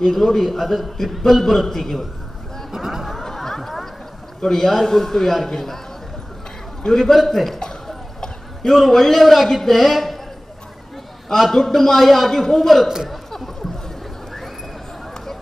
ಈಗ ನೋಡಿ ಅದ್ರ ಟ್ರಿಪ್ಪಲ್ ಬರುತ್ತೆ ಈಗ ಇವರು. ನೋಡಿ, ಯಾರಿಗುಂಟು, ಯಾರಿಗಿಲ್ಲ. ಇವ್ರಿಗೆ ಬರುತ್ತೆ. ಇವರು ಒಳ್ಳೆಯವರಾಗಿದ್ದೆ ಆ ದುಡ್ಡು ಮಾಯ ಆಗಿ ಹೂ ಬರುತ್ತೆ.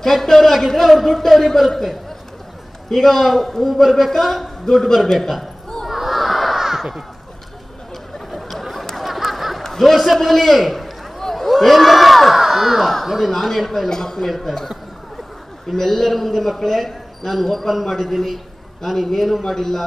ಕೆಟ್ಟವರಾಗಿದ್ರೆ ಅವ್ರ ದುಡ್ಡು ಅವ್ರಿಗೆ ಬರುತ್ತೆ. ಈಗ ಹೂ ಬರ್ಬೇಕಾ, ದುಡ್ಡು ಬರ್ಬೇಕಾ? ಬೋಲಿ ಏನ್ ನೋಡಿ, ನಾನು ಹೇಳ್ತಾ ಇಲ್ಲ ಮಕ್ಕಳು ಹೇಳ್ತಾ ಇದ್ದಾರೆ ನಿಮ್ಮೆಲ್ಲರ ಮುಂದೆ ಮಕ್ಕಳೇ, ನಾನು ಓಪನ್ ಮಾಡಿದ್ದೀನಿ. ನಾನು ಇನ್ನೇನು ಮಾಡಿಲ್ಲ.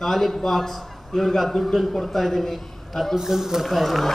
ಖಾಲಿ ಬಾಕ್ಸ್ ಇವ್ರಿಗೆ ಆ ದುಡ್ಡನ್ನು ಕೊಡ್ತಾ ಇದ್ದೀನಿ. ಆ ದುಡ್ಡನ್ನು ಕೊಡ್ತಾ ಇದ್ದೀನಿ.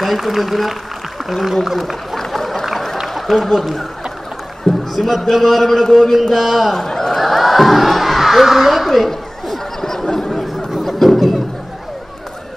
Thank you Manjunath. ತಗೊಂಡು ಹೋಗ್ಬೋದು. ಹೋಗ್ಬೋದು. ನೀವು ಸುಮದ್ರಮಾರಮಣ ಗೋವಿಂದ ಯಾಕ್ರಿ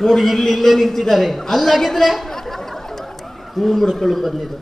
ನೋಡಿ ಇಲ್ಲಿ ಇಲ್ಲೇ ನಿಂತಿದ್ದಾರೆ. ಅಲ್ಲಾಗಿದ್ರೆ ಹೂ ಮುಡ್ಕೊಳ್ಳು ಬಂದಿದ್ದು.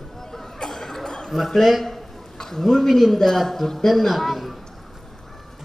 ಮಕ್ಕಳೇ, ಹೂವಿನಿಂದ ದುಡ್ಡನ್ನಾಗ್ಲಿ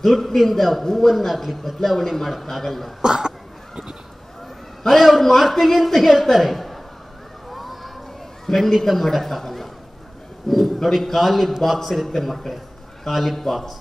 ದುಡ್ಡಿನಿಂದ ಹೂವನ್ನಾಗ್ಲಿ ಬದಲಾವಣೆ ಮಾಡಕ್ಕಾಗಲ್ಲ. ಅರೆ, ಅವ್ರು ಮಾಡ್ತೀವಿ ಅಂತ ಹೇಳ್ತಾರೆ. ಖಂಡಿತ ಮಾಡಕ್ಕಾಗಲ್ಲ. ನೋಡಿ, ಖಾಲಿ ಬಾಕ್ಸ್ ಇರುತ್ತೆ ಮಕ್ಕಳೇ, ಖಾಲಿ ಬಾಕ್ಸ್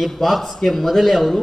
ಈ ಬಾಕ್ಸ್ಗೆ ಮೊದಲೇ ಅವರು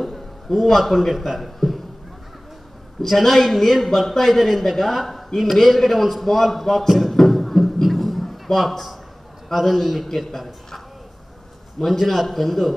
ಹೂವು ಹಾಕೊಂಡಿರ್ತಾರೆ. ಜನ ಇನ್ನೇನ್ ಬರ್ತಾ ಇದ್ದಾರೆ ಅಂದಾಗ ಈ ಮೇಲ್ಗಡೆ ಒಂದು ಸ್ಮಾಲ್ ಬಾಕ್ಸ್ ಇರುತ್ತೆ. ಬಾಕ್ಸ್ ಅದನ್ನು ಇಲ್ಲಿ ಇಟ್ಟಿರ್ತಾರೆ. ಮಂಜುನಾಥ್ ತಂದು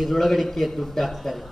ಇದ್ರೊಳಗಡಿಕೆ ದುಡ್ಡು ಹಾಕ್ತಾರೆ.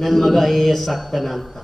ನನ್ನ ಮಗ ಐ ಎ ಎಸ್ ಆಗ್ತಾನ ಅಂತ.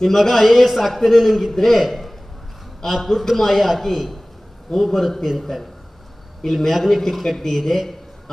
ನಿಮ್ಮ ಮಗ ಐ ಎ ಎಸ್ ಆಗ್ತಾನೆ ನಂಗಿದ್ರೆ ಆ ದುಡ್ಡು ಮಾಯ ಹಾಕಿ ಹೂ ಬರುತ್ತೆ ಅಂತಾರೆ. ಇಲ್ಲಿ ಮ್ಯಾಗ್ನೆಟಿಕ್ ಕಡ್ಡಿ ಇದೆ.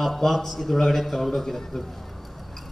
ಆ ಬಾಕ್ಸ್ ಇದ್ರೊಳಗಡೆ ತಗೊಂಡೋಗಿರುತ್ತೆ ದುಡ್ಡು.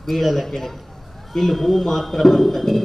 ಬೀಳಲ್ಲ ಕೆಳಗೆ. ಇಲ್ಲಿ ಹೂ ಮಾತ್ರ ಬರ್ತದೆ.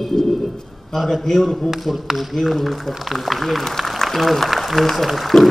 ಆಗ ದೇವರು ಹೂ ಕೊಡ್ತು, ದೇವರು ಹೂ ಕೊಡ್ತು ಅಂತ ಹೇಳಿ ನಾವು ಮೋಸ ಹೋಗ್ತೀವಿ.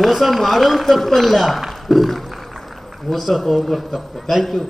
ಮೋಸ ಮಾಡೋದು ತಪ್ಪಲ್ಲ. ಮೋಸ ಹೋಗೋದು ತಪ್ಪು. ಥ್ಯಾಂಕ್ ಯು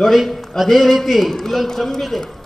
ನೋಡಿ, ಅದೇ ರೀತಿ ಇಲ್ಲೊಂದು ಚಂಬಿದೆ.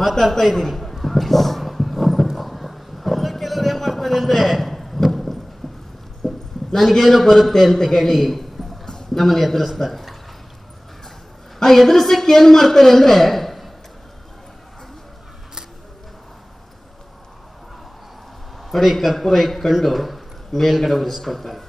ಮಾತಾಡ್ತಾ ಇದ್ದೀನಿ. ಕೆಲವರು ಏನ್ ಮಾಡ್ತಾರೆ ಅಂದ್ರೆ, ನನಗೇನೋ ಬರುತ್ತೆ ಅಂತ ಹೇಳಿ ನಮ್ಮನ್ನು ಎದುರಿಸ್ತಾರೆ. ಆ ಎದುರಿಸಕ್ಕೆ ಏನ್ ಮಾಡ್ತಾರೆ ಅಂದ್ರೆ, ನೋಡಿ, ಕರ್ಪೂರ ಇಟ್ಕೊಂಡು ಮೇಲ್ಗಡೆ ಉರಿಸ್ಕೊಳ್ತಾರೆ.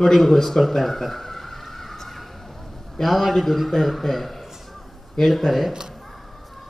ನೋಡಿ ಉರಿಸ್ಕೊಳ್ತಾ ಇರ್ತಾರೆ. ಯಾವಾಗ ದುರಿತಾ ಇರುತ್ತೆ, ಹೇಳ್ತಾರೆ,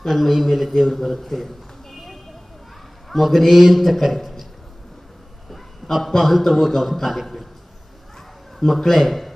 ನನ್ನ ಮೈ ಮೇಲೆ ದೇವ್ರು ಬರುತ್ತೆ. ಮಗನೇ ಅಂತ ಕರೀತಾರೆ. ಅಪ್ಪ ಅಂತ ಹೋಗಿ ಅವ್ರ ಕಾಲಿಗೆ ಮಕ್ಕಳೇ,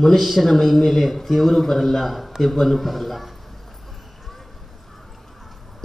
ಮನುಷ್ಯನ ಮೈ ಮೇಲೆ ದೇವರು ಬರಲ್ಲ, ದೆವ್ವನು ಬರಲ್ಲ.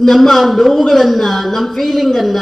ನಮ್ಮ ನೋವುಗಳನ್ನ, ನಮ್ಮ ಫೀಲಿಂಗ್ ಅನ್ನ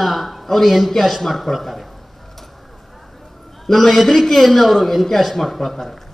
ಅವರು ಎನ್ಕ್ಯಾಶ್ ಮಾಡ್ಕೊಳ್ತಾರೆ. ನಮ್ಮ ಹೆದರಿಕೆಯನ್ನು ಅವರು ಎನ್ಕ್ಯಾಶ್ ಮಾಡ್ಕೊಳ್ತಾರೆ.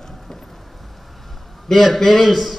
ದೇರ್ ಪೇರೆಂಟ್ಸ್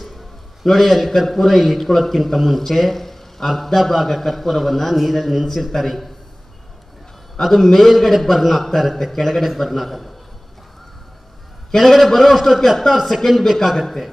ನೋಡಿ ಅಲ್ಲಿ ಕರ್ಪೂರ ಇಲ್ಲಿ ಇಟ್ಕೊಳ್ಳೋದಕ್ಕಿಂತ ಮುಂಚೆ ಅರ್ಧ ಭಾಗ ಕರ್ಪೂರವನ್ನ ನೀರಲ್ಲಿ ನೆನೆಸಿರ್ತಾರೆ. ಅದು ಮೇಲ್ಗಡೆ ಬರ್ನ್ ಆಗ್ತಾ ಇರುತ್ತೆ ಕೆಳಗಡೆ ಬರ್ನ್ ಆಗಲ್ಲ ಕೆಳಗಡೆ ಬರೋ ಅಷ್ಟೊತ್ತಿಗೆ ಹತ್ತಾರು ಸೆಕೆಂಡ್ ಬೇಕಾಗತ್ತೆ.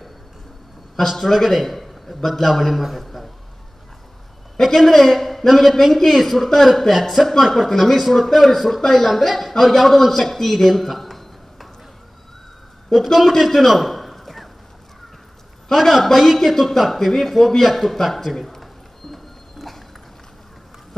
ಅಷ್ಟರೊಳಗಡೆ ಬದಲಾವಣೆ ಮಾಡಿರ್ತಾರೆ. ಯಾಕೆಂದ್ರೆ ನಮಗೆ ಬೆಂಕಿ ಸುಡ್ತಾ ಇರುತ್ತೆ ಅಕ್ಸೆಪ್ಟ್ ಮಾಡ್ಕೊಡ್ತೀವಿ ನಮಗೆ ಸುಡುತ್ತೆ, ಅವ್ರಿಗೆ ಸುಡ್ತಾ ಇಲ್ಲ ಅಂದ್ರೆ ಅವ್ರಿಗೆ ಯಾವುದೋ ಒಂದು ಶಕ್ತಿ ಇದೆ ಅಂತ. ಒಪ್ಕೊಂಡ್ಬಿಟ್ಟಿರ್ತೀವಿ ನಾವು. ಆಗ ಬೈಕೆ ತುತ್ತಾಕ್ತೀವಿ ಫೋಬಿಯಾಗಿ ತುತ್ತಾಕ್ತೀವಿ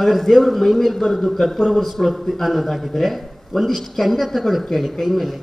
ಹಾಗಾದ್ರೆ ದೇವ್ರ ಮೈ ಮೇಲೆ ಬರೆದು ಕರ್ಪೂರ ಒರೆಸ್ಕೊಳ್ಳೋದು ಅನ್ನೋದಾಗಿದ್ರೆ ಒಂದಿಷ್ಟು ಕೆಂಡ ತಗೊಳ್ಳಿ ಕೇಳಿ ಕೈ ಮೇಲೆ.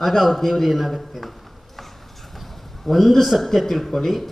ಆಗ ಅವ್ರ ದೇವ್ರು ಏನಾಗುತ್ತೆ? ಒಂದು ಸತ್ಯ ತಿಳ್ಕೊಳ್ಳಿ.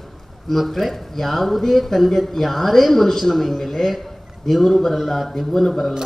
ಮಕ್ಕಳೇ ಯಾವುದೇ ತಂದೆ, ಯಾರೇ ಮನುಷ್ಯನ ಮೈ ಮೇಲೆ ದೇವರು ಬರಲ್ಲ, ದೆವ್ವನು ಬರಲ್ಲ.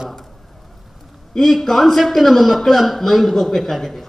ಈ ಕಾನ್ಸೆಪ್ಟ್ ನಮ್ಮ ಮಕ್ಕಳ ಮೈಂಡ್ಗೆ ಹೋಗ್ಬೇಕಾಗಿದೆ.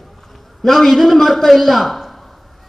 ನಾವು ಇದನ್ನು ಮಾಡ್ತಾ ಇಲ್ಲ.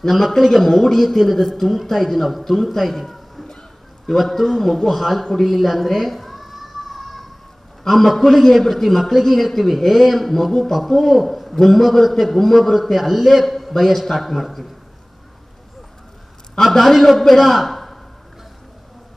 ನಮ್ಮ ಮಕ್ಕಳಿಗೆ ಮೌಢ್ಯತೆ ಅನ್ನೋದು ತುಂಬ್ತಾ ಇದ್ದೀವಿ ನಾವು ತುಂಬ್ತಾ ಇದ್ದೀವಿ. ಇವತ್ತು ಮಗು ಹಾಲು ಕುಡಿಲಿಲ್ಲ ಅಂದರೆ ಆ ಮಕ್ಕಳಿಗೆ ಹೇಳ್ಬಿಡ್ತೀವಿ, ಮಕ್ಕಳಿಗೆ ಹೇಳ್ತೀವಿ, ಹೇ ಮಗು ಪಾಪು, ಗುಮ್ಮ ಬರುತ್ತೆ ಗುಮ್ಮ ಬರುತ್ತೆ, ಅಲ್ಲೇ ಭಯ ಸ್ಟಾರ್ಟ್ ಮಾಡ್ತೀವಿ. ಆ ದಾರಿಲಿ ಹೋಗ್ಬೇಡ,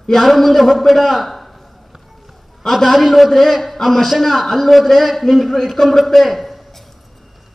ಯಾರೋ ಮುಂದೆ ಹೋಗ್ಬೇಡ. ಆ ದಾರಿಲಿ ಹೋದ್ರೆ, ಆ ಮಶನ ಅಲ್ಲೋದ್ರೆ ನಿನ್ ಇಟ್ಕೊಂಡ್ಬಿಡುತ್ತೆ.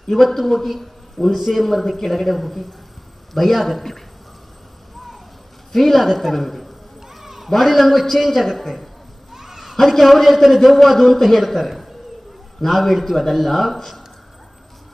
ಇವತ್ತು ಹೋಗಿ, ಹುಣಸೆ ಮರದ ಕೆಳಗಡೆ ಹೋಗಿ ಭಯ ಆಗತ್ತೆ. ಫೀಲ್ ಆಗತ್ತೆ ನಮಗೆ. ಬಾಡಿ ಲ್ಯಾಂಗ್ವೇಜ್ ಚೇಂಜ್ ಆಗುತ್ತೆ. ಅದಕ್ಕೆ ಅವ್ರು ಹೇಳ್ತಾರೆ, ದೆವ್ವ ಅದು ಅಂತ ಹೇಳ್ತಾರೆ. ನಾವು ಹೇಳ್ತೀವಿ, ಅದಲ್ಲ.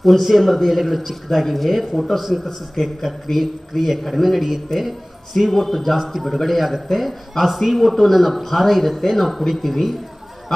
ಹುಣಸೆ ಮರದ ಎಲೆಗಳು ಚಿಕ್ಕದಾಗಿವೆ. ಫೋಟೋಸಿಂಥಸಿಸ್ ಕ್ರಿಯೆ ಕ್ರಿಯೆ ಕಡಿಮೆ ನಡೆಯುತ್ತೆ. ಸಿ ಓಟು ಜಾಸ್ತಿ ಬಿಡುಗಡೆ ಆಗುತ್ತೆ. ಆ ಸಿ ಓಟು ನನ್ನ ಭಾರ ಇರುತ್ತೆ, ನಾವು ಕುಡಿತೀವಿ.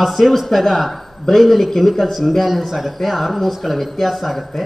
ಆ ಸೇವಿಸಿದಾಗ ಬ್ರೈನಲ್ಲಿ ಕೆಮಿಕಲ್ಸ್ ಇಂಬ್ಯಾಲೆನ್ಸ್ ಆಗುತ್ತೆ ಹಾರ್ಮೋನ್ಸ್ಗಳ ವ್ಯತ್ಯಾಸ ಆಗುತ್ತೆ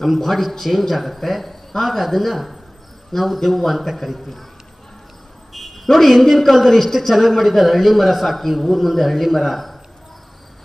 ನಮ್ಮ ಬಾಡಿ ಚೇಂಜ್ ಆಗುತ್ತೆ. ಆಗ ಅದನ್ನು ನಾವು ದೆವ್ವ ಅಂತ ಕರಿತೀವಿ. ನೋಡಿ, ಹಿಂದಿನ ಕಾಲದಲ್ಲಿ ಇಷ್ಟು ಚೆನ್ನಾಗಿ ಮಾಡಿದ್ದಾರೆ. ಹಳ್ಳಿ ಮರ ಸಾಕಿ, ಊರ್ ಮುಂದೆ ಹಳ್ಳಿ ಮರ.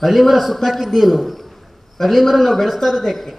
ಹಳ್ಳಿ ಮರ ಸುತ್ತಾಕಿದ್ದೇನು? ಹಳ್ಳಿ ಮರ ನಾವು ಬೆಳೆಸ್ತಾ ಇರೋದಕ್ಕೆ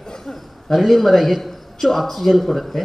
ಹಳ್ಳಿ ಮರ ಹೆಚ್ಚು ಆಕ್ಸಿಜನ್ ಕೊಡುತ್ತೆ.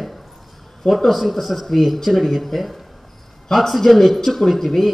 ಫೋಟೋಸಿಂಥಸಿಸ್ ಕ್ರಿಯೆ ಹೆಚ್ಚು ನಡೆಯುತ್ತೆ. ಆಕ್ಸಿಜನ್ ಹೆಚ್ಚು ಕುಡಿತೀವಿ.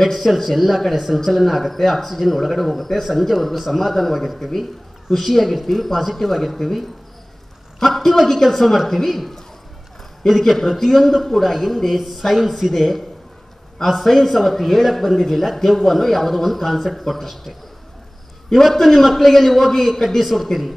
ರೆಡ್ ಸೆಲ್ಸ್ ಎಲ್ಲ ಕಡೆ ಸಂಚಲನ ಆಗುತ್ತೆ, ಆಕ್ಸಿಜನ್ ಒಳಗಡೆ ಹೋಗುತ್ತೆ. ಸಂಜೆವರೆಗೂ ಸಮಾಧಾನವಾಗಿರ್ತೀವಿ, ಖುಷಿಯಾಗಿರ್ತೀವಿ ಪಾಸಿಟಿವ್ ಆಗಿರ್ತೀವಿ. ಆಕ್ಟಿವ್ ಆಗಿ ಕೆಲಸ ಮಾಡ್ತೀವಿ. ಇದಕ್ಕೆ ಪ್ರತಿಯೊಂದು ಕೂಡ ಹಿಂದೆ ಸೈನ್ಸ್ ಇದೆ. ಆ ಸೈನ್ಸ್ ಅವತ್ತು ಹೇಳಕ್ ಬಂದಿರಲಿಲ್ಲ ಅನ್ನೋ ಯಾವುದೋ ಒಂದು ಕಾನ್ಸೆಪ್ಟ್ ಕೊಟ್ಟಷ್ಟೇ ಇವತ್ತು ನಿಮ್ಮ ಮಕ್ಕಳಿಗೆ ನೀವು ಹೋಗಿ ಕಡ್ಡಿ ಸುಡ್ತೀರಿ.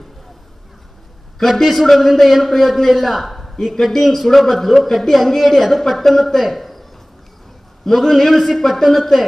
ಕಡ್ಡಿ ಸುಡೋದ್ರಿಂದ ಏನು ಪ್ರಯೋಜನ ಇಲ್ಲ. ಈ ಕಡ್ಡಿ ಹಿಂಗೆ ಸುಡೋ ಬದಲು ಕಡ್ಡಿ ಹಂಗೆ ಹೇಳಿ ಅದು ಪಟ್ಟನ್ನುತ್ತೆ. ಮಗು ನೀಳಿಸಿ ಪಟ್ಟನ್ನುತ್ತೆ.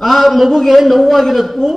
ಆ ಮಗುಗೆ ನೋವಾಗಿರೋದಕ್ಕೂ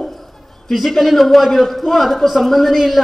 ಫಿಸಿಕಲಿ ನೋವಾಗಿರೋದಕ್ಕೂ ಅದಕ್ಕೂ ಸಂಬಂಧನೇ ಇಲ್ಲ.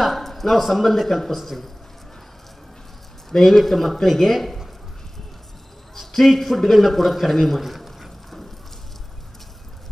ನಾವು ಸಂಬಂಧ ಕಲ್ಪಿಸ್ತೀವಿ. ದಯವಿಟ್ಟು ಮಕ್ಕಳಿಗೆ ಸ್ಟ್ರೀಟ್ ಫುಡ್ಗಳನ್ನ ಕೊಡೋದು ಕಡಿಮೆ ಮಾಡಿ.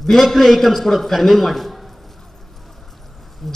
ಬೇಕರಿ ಐಟಮ್ಸ್ ಕೊಡೋದು ಕಡಿಮೆ ಮಾಡಿ.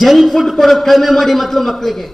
ಜಂಕ್ ಫುಡ್ ಕೊಡೋದು ಕಡಿಮೆ ಮಾಡಿ ಮತ್ತು ಮಕ್ಕಳಿಗೆ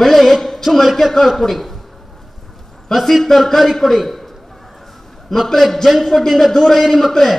ಒಳ್ಳೆ ಹೆಚ್ಚು ಮೊಳಕೆ ಕಾಳು ಕೊಡಿ. ಹಸಿ ತರಕಾರಿ ಕೊಡಿ. ಮಕ್ಕಳೇ ಜಂಕ್ ಫುಡ್ ಇಂದ ದೂರ ಇರಿ ಮಕ್ಕಳೇ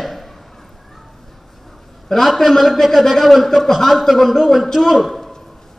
ರಾತ್ರಿ ಮಲಗಬೇಕಾದಾಗ ಒಂದು ಕಪ್ ಹಾಲು ತಗೊಂಡು ಒಂಚೂರು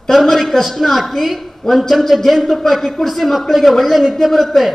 ಟರ್ಮರಿಕ್ ಅರ್ಶಿನ ಹಾಕಿ, ಒಂದು ಚಮಚ ಜೇನುತುಪ್ಪ ಹಾಕಿ ಕುಡಿಸಿ ಮಕ್ಕಳಿಗೆ ಒಳ್ಳೆ ನಿದ್ದೆ ಬರುತ್ತೆ.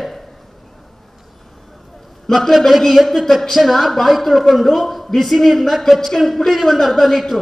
ಮಕ್ಕಳು ಬೆಳಗ್ಗೆ ಎದ್ದ ತಕ್ಷಣ ಬಾಯಿ ತೊಳ್ಕೊಂಡು ಬಿಸಿ ನೀರನ್ನ ಕಚ್ಕೊಂಡು ಕುಡೀರಿ ಒಂದು ಅರ್ಧ ಲೀಟ್ರು.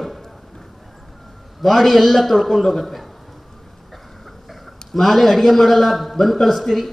ಬಾಡಿ ಎಲ್ಲ ತೊಳ್ಕೊಂಡು ಹೋಗುತ್ತೆ. ಮಾಲೆ ಅಡಿಗೆ ಮಾಡಲ್ಲ, ಬಂದು ಕಳಿಸ್ತೀರಿ.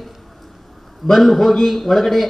ಬಂದು ಹೋಗಿ ಒಳಗಡೆ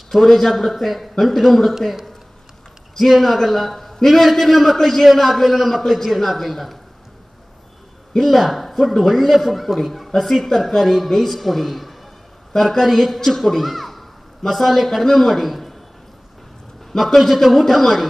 ಸ್ಟೋರೇಜ್ ಆಗ್ಬಿಡುತ್ತೆ, ಅಂಟ್ಕೊಂಡ್ಬಿಡುತ್ತೆ. ಜೀರ್ಣ ಆಗಲ್ಲ. ನೀವು ಹೇಳ್ತೀರಿ ನಮ್ಮ ಮಕ್ಕಳಿಗೆ ಜೀರ್ಣ ಆಗಲಿಲ್ಲ ನಮ್ಮ ಮಕ್ಕಳಿಗೆ ಜೀರ್ಣ ಆಗಲಿಲ್ಲ. ಇಲ್ಲ ಫುಡ್ ಒಳ್ಳೆ ಫುಡ್ ಕೊಡಿ. ಹಸಿ ತರಕಾರಿ ಬೇಯಿಸ್ಕೊಡಿ. ತರಕಾರಿ ಹೆಚ್ಚು ಕೊಡಿ. ಮಸಾಲೆ ಕಡಿಮೆ ಮಾಡಿ, ಮಕ್ಕಳ ಜೊತೆ ಊಟ ಮಾಡಿ.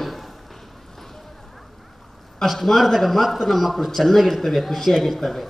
ಅಷ್ಟು ಮಾಡಿದಾಗ ಮಾತ್ರ ನಮ್ಮ ಮಕ್ಕಳು ಚೆನ್ನಾಗಿರ್ತವೆ, ಖುಷಿಯಾಗಿರ್ತವೆ.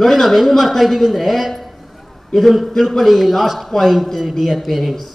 ನೋಡಿ ನಾವು ಹೆಂಗ್ ಮಾಡ್ತಾ ಇದ್ದೀವಿ ಅಂದ್ರೆ ಇದನ್ನು ತಿಳ್ಕೊಳ್ಳಿ ಲಾಸ್ಟ್ ಪಾಯಿಂಟ್ ಡಿಯರ್ ಪೇರೆಂಟ್ಸ್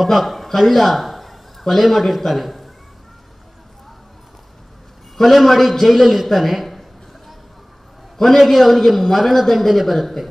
ಒಬ್ಬ ಕಳ್ಳ ಕೊಲೆ ಮಾಡಿರ್ತಾನೆ. ಕೊಲೆ ಮಾಡಿ ಜೈಲಲ್ಲಿ ಇರ್ತಾನೆ ಕೊನೆಗೆ ಅವನಿಗೆ ಮರಣದಂಡನೆ ಬರುತ್ತೆ.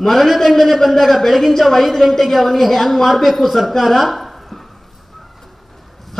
ಮರಣದಂಡನೆ ಬಂದಾಗ ಬೆಳಗಿನ ಜಾವ ಐದು ಗಂಟೆಗೆ ಅವನಿಗೆ ಹ್ಯಾಂಗ್ ಮಾಡಬೇಕು ಸರ್ಕಾರ?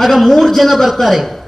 ಆಗ ಮೂರು ಜನ ಬರ್ತಾರೆ.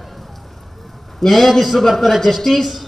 ನ್ಯಾಯಾಧೀಶರು ಬರ್ತಾರೆ, ಜಸ್ಟಿಸ್.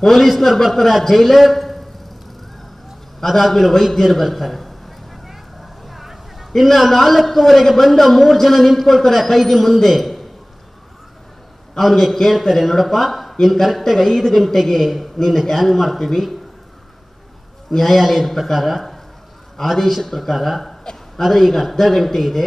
ಪೊಲೀಸ್ನವ್ರು ಬರ್ತಾರೆ, ಜೈಲರ್. ಅದಾದ್ಮೇಲೆ ವೈದ್ಯರು ಬರ್ತಾರೆ. ಇನ್ನ ನಾಲ್ಕೂವರೆಗೆ ಬಂದ ಮೂರು ಜನ ನಿಂತ್ಕೊಳ್ತಾರೆ ಕೈದಿ ಮುಂದೆ. ಅವನಿಗೆ ಕೇಳ್ತಾರೆ, ನೋಡಪ್ಪ ಇನ್ನು ಕರೆಕ್ಟಾಗಿ ಐದು ಗಂಟೆಗೆ ನಿನ್ನ ಹ್ಯಾಂಗ್ ಮಾಡ್ತೀವಿ? ನ್ಯಾಯಾಲಯದ ಪ್ರಕಾರ, ಆದೇಶದ ಪ್ರಕಾರ, ಆದರೆ ಈಗ ಅರ್ಧ ಗಂಟೆ ಇದೆ.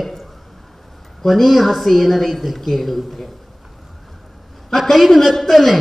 ಕೊನೆಯ ಆಸೆ ಏನಾರ ಇದ್ದರೆ ಕೇಳು ಅಂತ ಹೇಳಿ. ಆ ಕೈದು ನಗ್ತಾನೆ.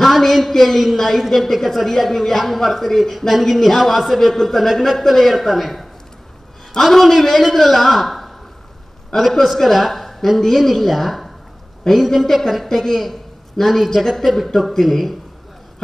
ನಾನೇನ್ ಕೇಳಿ ಇನ್ನ ಐದು ಗಂಟೆಗೆ ಸರಿಯಾಗಿ ನೀವು ಹ್ಯಾಂಗ್ ಮಾಡ್ತೀರಿ? ನನಗಿನ್ನು ಯಾವ ಆಸೆ ಬೇಕು ಅಂತ ನಗ್ ನಗ್ತಾನೆ ಹೇಳ್ತಾನೆ ಆದ್ರೂ ನೀವು ಹೇಳಿದ್ರಲ್ಲ, ಅದಕ್ಕೋಸ್ಕರ ನಂದೇನಿಲ್ಲ, ಐದು ಗಂಟೆ ಕರೆಕ್ಟಾಗಿ ನಾನು ಈ ಜಗತ್ತೇ ಬಿಟ್ಟು ಹೋಗ್ತೀನಿ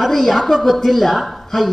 ಆದರೆ ಯಾಕೋ ಗೊತ್ತಿಲ್ಲ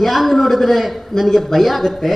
ಯಾಂಗ್ ನೋಡಿದ್ರೆ ನನಗೆ ಭಯ ಆಗುತ್ತೆ.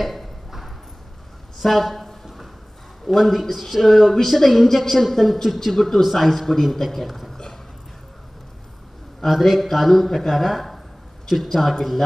ಸರ್, ಒಂದು ವಿಷದ ಇಂಜೆಕ್ಷನ್ ತಂದು ಚುಚ್ಚಿಬಿಟ್ಟು ಸಾಯಿಸ್ಬಿಡಿ ಅಂತ ಕೇಳ್ತಾರೆ. ಆದರೆ ಕಾನೂನು ಪ್ರಕಾರ ಚುಚ್ಚಾಗಿಲ್ಲ.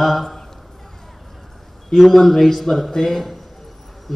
ಹ್ಯೂಮನ್ ರೈಟ್ಸ್ ಬರುತ್ತೆ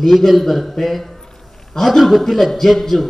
ಲೀಗಲ್ ಬರುತ್ತೆ. ಆದರೂ ಗೊತ್ತಿಲ್ಲ ಜಡ್ಜು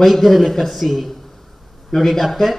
ವೈದ್ಯರನ್ನು ಕರೆಸಿ. ನೋಡಿ ಡಾಕ್ಟರ್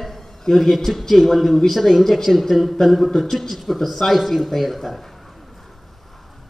ಇವರಿಗೆ ಚುಚ್ಚಿ ಒಂದು ವಿಷದ ಇಂಜೆಕ್ಷನ್ ತಂದ್ಬಿಟ್ಟು ಚುಚ್ಚಿಸ್ಬಿಟ್ಟು ಸಾಯಿಸಿ ಅಂತ ಹೇಳ್ತಾರೆ.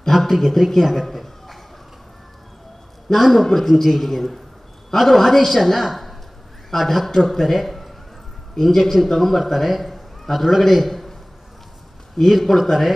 ಡಾಕ್ಟ್ರಿಗೆ ಹೆದರಿಕೆ ಆಗತ್ತೆ. ನಾನು ಹೋಗ್ಬಿಡ್ತೀನಿ ಜೈಲಿಗೆ ಆದರೂ ಆದೇಶ ಅಲ್ಲ. ಆ ಡಾಕ್ಟ್ರ್ ಹೋಗ್ತಾರೆ ಇಂಜೆಕ್ಷನ್ ತಗೊಂಬರ್ತಾರೆ, ಅದರೊಳಗಡೆ ಈರ್ಕೊಳ್ತಾರೆ,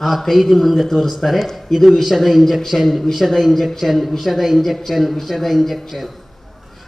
ಆ ಕೈದಿ ಮುಂದೆ ತೋರಿಸ್ತಾರೆ, ಇದು ವಿಷದ ಇಂಜೆಕ್ಷನ್ ವಿಷದ ಇಂಜೆಕ್ಷನ್ ವಿಷದ ಇಂಜೆಕ್ಷನ್ ವಿಷದ ಇಂಜೆಕ್ಷನ್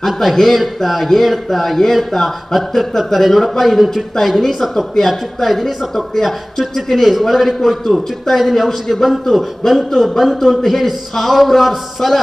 ಅಂತ ಹೇಳ್ತಾ ಹೇಳ್ತಾ ಹೇಳ್ತಾ ಹತ್ತಿರ್ತಾರೆ ತರ್ತಾರೆ ನೋಡಪ್ಪ ಇದನ್ನು ಚುಟ್ತಾ ಇದ್ದೀನಿ, ಸತ್ತೋಗ್ತೀಯ? ಚುಚ್ತಾ ಇದ್ದೀನಿ, ಸತ್ತೋಗ್ತೀಯ? ಚುಚ್ಚುತ್ತೀನಿ ಒಳಗಡೆ ಹೋಯ್ತು ಚುಟ್ತಾ ಇದ್ದೀನಿ, ಔಷಧಿ ಬಂತು ಬಂತು ಬಂತು ಅಂತ ಹೇಳಿ ಸಾವಿರಾರು ಸಲ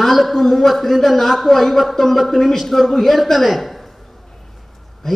ನಾಲ್ಕು ಮೂವತ್ತರಿಂದ ನಾಲ್ಕು ಐವತ್ತೊಂಬತ್ತು ನಿಮಿಷದವರೆಗೂ ಹೇಳ್ತಾನೆ.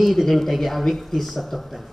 ಐದು ಗಂಟೆಗೆ ಆ ವ್ಯಕ್ತಿ ಸತ್ತೋಗ್ತಾನೆ.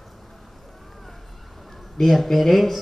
ಡಿಯರ್ ಪೇರೆಂಟ್ಸ್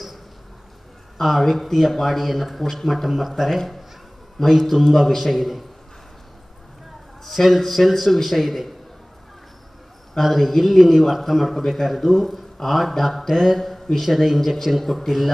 ಆ ವ್ಯಕ್ತಿಯ ಬಾಡಿಯನ್ನು ಪೋಸ್ಟ್ ಮಾರ್ಟಮ್ ಮಾಡ್ತಾರೆ. ಮೈ ತುಂಬ ವಿಷ ಇದೆ. ಸೆಲ್, ಸೆಲ್ಸು ವಿಷಯ ಇದೆ. ಆದರೆ ಇಲ್ಲಿ ನೀವು ಅರ್ಥ ಮಾಡ್ಕೋಬೇಕಾಗಿರೋದು ಆ ಡಾಕ್ಟರ್ ವಿಷದ ಇಂಜೆಕ್ಷನ್ ಕೊಟ್ಟಿಲ್ಲ.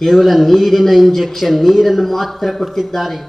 ಕೇವಲ ನೀರಿನ ಇಂಜೆಕ್ಷನ್, ನೀರನ್ನು ಮಾತ್ರ ಕೊಟ್ಟಿದ್ದಾರೆ.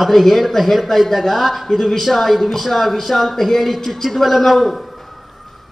ಆದರೆ ಹೇಳ್ತಾ ಹೇಳ್ತಾ ಇದ್ದಾಗ, ಇದು ವಿಷ ಇದು ವಿಷ ವಿಷ ಅಂತ ಹೇಳಿ ಚುಚ್ಚಿದ್ವಲ್ಲ ನಾವು.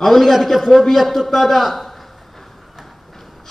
ಅವನಿಗೆ ಅದಕ್ಕೆ ಫೋಬಿಯಾ ತುತ್ತಾದ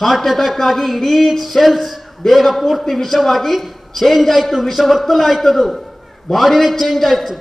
ಹಾರ್ಟ್ ಅಟ್ಯಾಕ್ ಆಗಿ ಇಡೀ ಸೆಲ್ಸ್ ದೇಹ ಪೂರ್ತಿ ವಿಷವಾಗಿ ಚೇಂಜ್ ಆಯಿತು ವಿಷವರ್ತಲ ಆಯ್ತದು. ಬಾಡಿನೇ ಚೇಂಜ್ ಆಯ್ತು.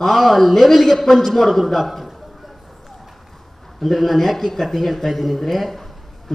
ಆ ಲೆವೆಲ್ಗೆ ಪಂಚ್ ಮಾಡಿದ್ರು ಡಾಕ್ಟರ್ ಅಂದರೆ ನಾನು ಯಾಕೆ ಕಥೆ ಹೇಳ್ತಾ ಇದ್ದೀನಿ ಅಂದರೆ,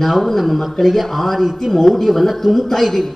ನಾವು ನಮ್ಮ ಮಕ್ಕಳಿಗೆ ಆ ರೀತಿ ಮೌಢ್ಯವನ್ನು ತುಂಬ್ತಾ ಇದ್ದೀವಿ.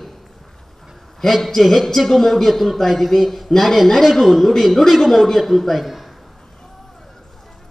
ಹೆಜ್ಜೆ ಹೆಜ್ಜೆಗೂ ಮೌಢ್ಯ ತುಂಬ್ತಾ ಇದ್ದೀವಿ. ನಡೆ ನಡೆಗೂ, ನುಡಿ ನುಡಿಗೂ ಮೌಢ್ಯ ತುಂಬ್ತಾ ಇದ್ದೀವಿ.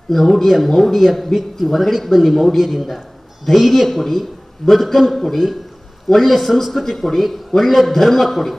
ಮೌಢ್ಯ ಮೌಢ್ಯ ಬಿತ್ತಿ ಹೊರಗಡೆಗೆ ಬನ್ನಿ ಮೌಢ್ಯದಿಂದ. ಧೈರ್ಯ ಕೊಡಿ, ಬದುಕನ್ನು ಕೊಡಿ, ಒಳ್ಳೆ ಸಂಸ್ಕೃತಿ ಕೊಡಿ, ಒಳ್ಳೆ ಧರ್ಮ ಕೊಡಿ.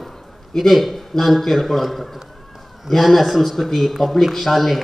ಇದೇ ನಾನು ಕೇಳ್ಕೊಳ್ಳೋಂಥದ್ದು ಜ್ಞಾನ ಸಂಸ್ಕೃತಿ ಪಬ್ಲಿಕ್ ಶಾಲೆ.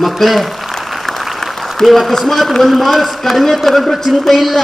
ಮಕ್ಕಳೇ, ನೀವು ಅಕಸ್ಮಾತ್ ಒಂದು ಮಾರ್ಕ್ಸ್ ಕಡಿಮೆ ತಗೊಂಡ್ರು ಚಿಂತೆ ಇಲ್ಲ.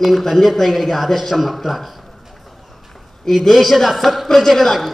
ನಿಮ್ಮ ತಂದೆ ತಾಯಿಗಳಿಗೆ ಆದರ್ಶ ಮಕ್ಕಳಾಗಿ. ಈ ದೇಶದ ಸತ್ಪ್ರಜೆಗಳಾಗಿ.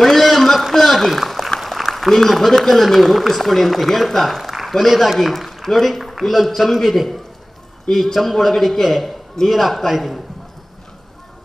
ಒಳ್ಳೆಯ ಮಕ್ಕಳಾಗಿ. ನಿಮ್ಮ ಬದುಕನ್ನು ನೀವು ರೂಪಿಸ್ಕೊಳ್ಳಿ ಅಂತ ಹೇಳ್ತಾ, ಕೊನೆಯದಾಗಿ, ನೋಡಿ, ಇಲ್ಲೊಂದು ಚಂಬಿದೆ. ಈ ಚಂಬು ಒಳಗಡಿಕೆ ನೀರು ಹಾಕ್ತಾ ಇದ್ದೀನಿ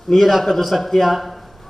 ನೀರಾಕೋದು ಸತ್ಯ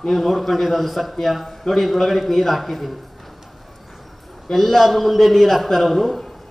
ನೀವು ನೋಡ್ಕೊಂಡಿರೋದು ಸತ್ಯ. ನೋಡಿ, ಇದ್ರೊಳಗಡೆ ನೀರು ಹಾಕಿದ್ದೀನಿ. ಎಲ್ಲರ ಮುಂದೆ ನೀರು ಹಾಕ್ತಾರವರು.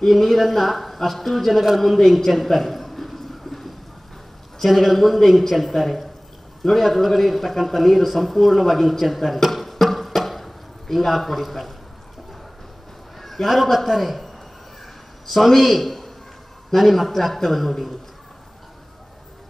ಈ ನೀರನ್ನ ಅಷ್ಟು ಜನಗಳ ಮುಂದೆ ಹಿಂಗೆ ಚೆಲ್ತಾರೆ. ಜನಗಳ ಮುಂದೆ ಹಿಂಗೆ ಚೆಲ್ತಾರೆ. ನೋಡಿ, ಅದ್ರೊಳಗಡೆ ಇರ್ತಕ್ಕಂಥ ನೀರು ಸಂಪೂರ್ಣವಾಗಿ ಹಿಂಗೆ ಚೆಲ್ತಾರೆ. ಹಿಂಗೆ ಹಾಕ್ಕೊಡಿತಾರೆ ಯಾರು ಬರ್ತಾರೆ. ಸ್ವಾಮಿ, ನಾನು ನಿಮ್ಮ ಹತ್ರ ಆಗ್ತವೆ ನೋಡಿ.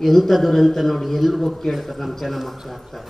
ಎಂಥ ದುರಂತ ನೋಡಿ, ಎಲ್ರಿಗೂ ಕೇಳ್ತಾರೆ ನಮ್ಮ ಜನ ಮಕ್ಕಳು ಆಗ್ತಾರೆ.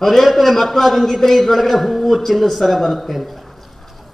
ಅವ್ರು ಹೇಳ್ತಾರೆ ಮಕ್ಕಳಾಗಂಗಿದ್ರೆ ಇದ್ರೊಳಗಡೆ ಹೂವು ಚಿನ್ನದ ಸರ ಬರುತ್ತೆ ಅಂತ.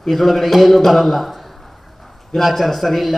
ಇದ್ರೊಳಗಡೆ ಏನು ಬರಲ್ಲ. ಗ್ರಾಚಾರ ಸರಿ ಇಲ್ಲ.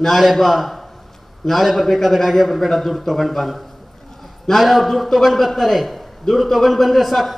ನಾಳೆ ಬಾ. ನಾಳೆ ಬರ್ಬೇಕಾದಾಗ ಹಾಗೆ ಬರಬೇಡ, ದುಡ್ಡು ತೊಗೊಂಡು ಬಾ ನಾಳೆ ಅವ್ರು ದುಡ್ಡು ತೊಗೊಂಡು ಬರ್ತಾರೆ. ದುಡ್ಡು ತೊಗೊಂಡು ಬಂದರೆ ಸಾಕು.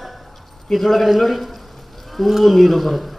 ಇದ್ರೊಳಗಡೆ ನೋಡಿ ಹೂವು ನೀರು ಬರುತ್ತೆ.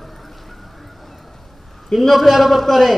ಇನ್ನೊಬ್ರು ಯಾರೋ ಬರ್ತಾರೆ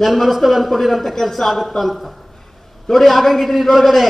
ನನ್ನ ಮನಸ್ಸಲ್ಲಿ ಅನ್ಕೊಂಡಿರೋಂಥ ಕೆಲಸ ಆಗುತ್ತಾ? ಅಂತ. ನೋಡಿ, ಆಗಂಗಿದ್ರೆ ಇದ್ರೊಳಗಡೆ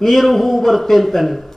ನೀರು ಹೂವು ಬರುತ್ತೆ ಅಂತಾನೆ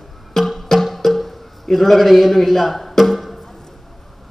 ಇದ್ರೊಳಗಡೆ ಏನೂ ಇಲ್ಲ.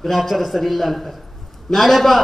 ಗ್ರಾಚಾರ ಸರಿ ಇಲ್ಲ ಅಂತಾರೆ. ನಾಳೆ ಬಾ,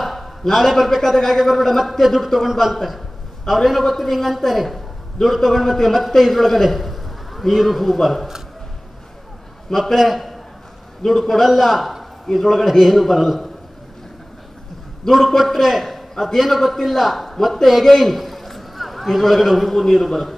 ನಾಳೆ ಬರ್ಬೇಕಾದಾಗ ಹಾಗೆ ಬರಬೇಡ, ಮತ್ತೆ ದುಡ್ಡು ತಗೊಂಡ್ ಬಾ ಅಂತಾರೆ. ಅವ್ರೇನೋ ಗೊತ್ತಿಲ್ಲ ಹಿಂಗಂತಾರೆ ದುಡ್ಡು ತಗೊಂಡ್ ಮತ್ತೆ ಮತ್ತೆ ಇದ್ರೊಳಗಡೆ ನೀರು ಹೂ ಬರುತ್ತೆ. ಮಕ್ಕಳೇ, ದುಡ್ಡು ಕೊಡಲ್ಲ, ಇದ್ರೊಳಗಡೆ ಏನು ಬರಲ್ಲ. ದುಡ್ಡು ಕೊಟ್ರೆ ಅದೇನೋ ಗೊತ್ತಿಲ್ಲ, ಮತ್ತೆ ಎಗೈನ್ ಇದ್ರೊಳಗಡೆ ಹೂವು, ನೀರು ಬರುತ್ತೆ.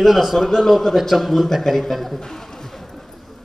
ಇದನ್ನ ಸ್ವರ್ಗಲೋಕದ ಚಂಬು ಅಂತ ಕರೀತಾರೆ.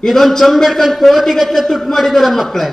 ಇದೊಂದು ಚಂಬಿಡ್ಕೊಂಡು ಕೋಟಿಗಟ್ಟಲೆ ದುಡ್ಡು ಮಾಡಿದ್ದಾರೆ ಮಕ್ಕಳೇ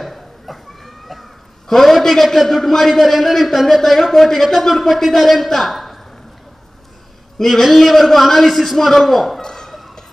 ಕೋಟಿಗಟ್ಟಲೆ ದುಡ್ಡು ಮಾಡಿದ್ದಾರೆ ಅಂದ್ರೆ ನಿಮ್ ತಂದೆ ತಾಯಿಗಳು ಕೋಟಿಗಟ್ಟಲೆ ದುಡ್ಡು ಕೊಟ್ಟಿದ್ದಾರೆ ಅಂತ. ನೀವೆಲ್ಲಿವರೆಗೂ ಅನಾಲಿಸಿಸ್ ಮಾಡಲ್ವೋ?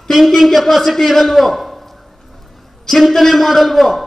ಥಿಂಕಿಂಗ್ ಕೆಪಾಸಿಟಿ ಇರಲ್ವೋ? ಚಿಂತನೆ ಮಾಡಲ್ವೋ?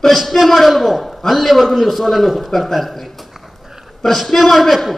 ಪ್ರಶ್ನೆ ಮಾಡಲ್ವೋ? ಅಲ್ಲಿವರೆಗೂ ನೀವು ಸೋಲನ್ನು ಹುಟ್ಕೊಳ್ತಾ ಇರ್ತೀರಿ. ಪ್ರಶ್ನೆ ಮಾಡಬೇಕು.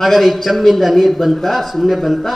ಹಾಗಾದ್ರೆ ಈ ಚಂಬಿಂದ ನೀರು ಬಂತ ಸುಮ್ಮನೆ ಬಂತ?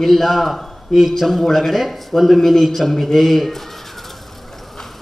ಇಲ್ಲ. ಈ ಚಂಬು ಒಳಗಡೆ ಒಂದು ಮಿನಿ ಚಂಬಿದೆ.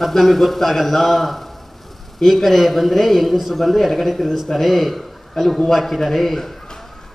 ಅದು ನಮಗೆ ಗೊತ್ತಾಗಲ್ಲ. ಈ ಕಡೆ ಬಂದರೆ ಹೆಂಗಸರು ಬಂದರೆ ಎಡಗಡೆ ತಿರುಗಿಸ್ತಾರೆ. ಅಲ್ಲಿ ಹೂವು ಹಾಕಿದ್ದಾರೆ.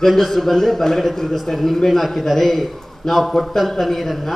ಗಂಡಸರು ಬಂದರೆ ಬಲಗಡೆ ತಿರುಗಿಸ್ತಾರೆ. ನಿಂಬೆಹಣ್ಣು ಹಾಕಿದ್ದಾರೆ. ನಾವು ಕೊಟ್ಟಂಥ ನೀರನ್ನ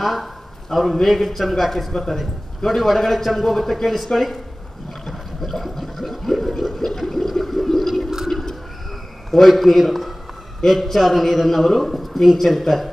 ಅವರು ಮೇಗಿನ ಚಮ್ಗೆ ಹಾಕಿಸ್ಕೊತಾರೆ. ನೋಡಿ ಒಳಗಡೆ ಚಮ್ಗೆ ಹೋಗುತ್ತೆ ಕೇಳಿಸ್ಕೊಳ್ಳಿ. ಹೋಯ್ತು ನೀರು. ಹೆಚ್ಚಾದ ನೀರನ್ನು ಅವರು ಹಿಂಗೆ ಚೆಲ್ತಾರೆ.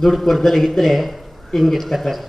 ದುಡ್ಡು ಕೊಡ್ದಲ್ಲಿ ಇದ್ರೆ ಹಿಂಗೆ ಇಟ್ಕೋತಾರೆ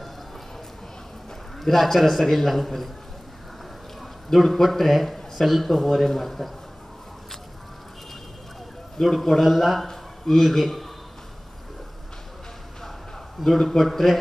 ಗ್ರಾಚಾರ ಸರಿ ಇಲ್ಲ ಅಂತಾರೆ ದುಡ್ಡು ಕೊಟ್ಟರೆ ಸ್ವಲ್ಪ ಓರೆ ಮಾಡ್ತಾರೆ. ದುಡ್ಡು ಕೊಡಲ್ಲ, ಹೀಗೆ. ದುಡ್ಡು ಕೊಟ್ಟರೆ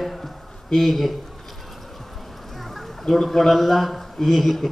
ಹೀಗೆ. ದುಡ್ಡು ಕೊಡಲ್ಲ, ಹೀಗೆ.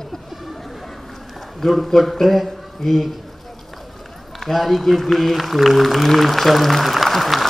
ದುಡ್ಡು ಕೊಟ್ಟರೆ ಹೀಗೆ. ಯಾರಿಗೆ ಬೇಕು ಈ ಚಂದ?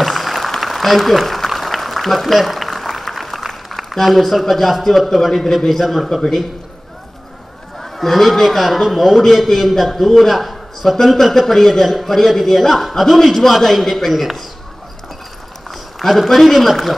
ಎಸ್ ಥ್ಯಾಂಕ್ ಯು ಮತ್ತೆ ನಾನು ಸ್ವಲ್ಪ ಜಾಸ್ತಿ ಹೊತ್ತು ಮಾಡಿದರೆ ಬೇಜಾರು ಮಾಡ್ಕೋಬೇಡಿ. ನನಗೆ ಮೌಢ್ಯತೆಯಿಂದ ದೂರ ಸ್ವತಂತ್ರತೆ ಪಡೆಯದ ಪಡೆಯೋದಿದೆಯಲ್ಲ, ಅದು ನಿಜವಾದ ಇಂಡಿಪೆಂಡೆನ್ಸ್ ಅದು ಪಡೀರಿ ಮತ್ತು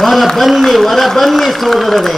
ಹೊರ ಬನ್ನಿ ಹೊರ ಬನ್ನಿ ಸೋದರರೇ.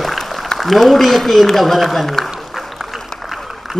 ಮೌಢ್ಯತೆಯಿಂದ ಹೊರ ಬನ್ನಿ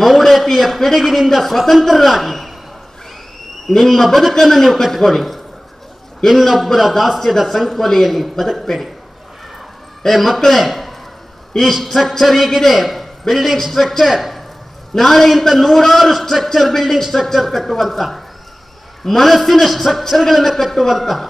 ಮೌಢ್ಯತೆಯ ಪಿಡುಗಿನಿಂದ ಸ್ವತಂತ್ರರಾಗಿ. ನಿಮ್ಮ ಬದುಕನ್ನು ನೀವು ಕಟ್ಕೊಳ್ಳಿ ಇನ್ನೊಬ್ಬರ ದಾಸ್ಯದ ಸಂಕೋಲೆಯಲ್ಲಿ ಬದುಕಬೇಡಿ. ಏ ಮಕ್ಕಳೇ, ಈ ಸ್ಟ್ರಕ್ಚರ್ ಹೀಗಿದೆ ಬಿಲ್ಡಿಂಗ್ ಸ್ಟ್ರಕ್ಚರ್ ನಾಳೆ ಇಂಥ ನೂರಾರು ಸ್ಟ್ರಕ್ಚರ್ ಬಿಲ್ಡಿಂಗ್ ಸ್ಟ್ರಕ್ಚರ್ ಕಟ್ಟುವಂತಹ, ಮನಸ್ಸಿನ ಸ್ಟ್ರಕ್ಚರ್ಗಳನ್ನು ಕಟ್ಟುವಂತಹ,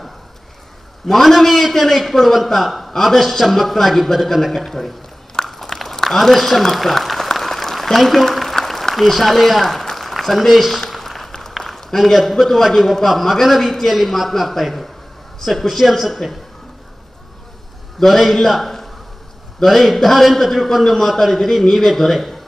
ಮಾನವೀಯತೆಯನ್ನು ಇಟ್ಕೊಳ್ಳುವಂತಹ ಆದರ್ಶ ಮಕ್ಕಳಾಗಿ ಬದುಕನ್ನು ಕಟ್ಕೊಳ್ಳಿ ಆದರ್ಶ ಮಕ್ಕಳ ಥ್ಯಾಂಕ್ ಯು ಈ ಶಾಲೆಯ ಸಂದೇಶ್ ನನಗೆ ಅದ್ಭುತವಾಗಿ ಒಬ್ಬ ಮಗನ ರೀತಿಯಲ್ಲಿ ಮಾತನಾಡ್ತಾ ಇದ್ರು. ಸರ್, ಖುಷಿ ಅನ್ಸುತ್ತೆ. ದೊರೆ ಇಲ್ಲ. ದೊರೆ ಇದ್ದಾರೆ ಅಂತ ತಿಳ್ಕೊಂಡು ಮಾತಾಡಿದ್ದೀರಿ, ನೀವೇ ದೊರೆ.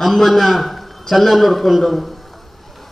ಅಮ್ಮನ ಚೆನ್ನಾಗಿ ನೋಡಿಕೊಂಡು,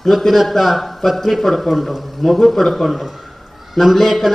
ಮುತ್ತಿನತ್ತ ಪತ್ನಿ ಪಡ್ಕೊಂಡು, ಮಗು ಪಡ್ಕೊಂಡು ನಮ್ಮ ಲೇಖನ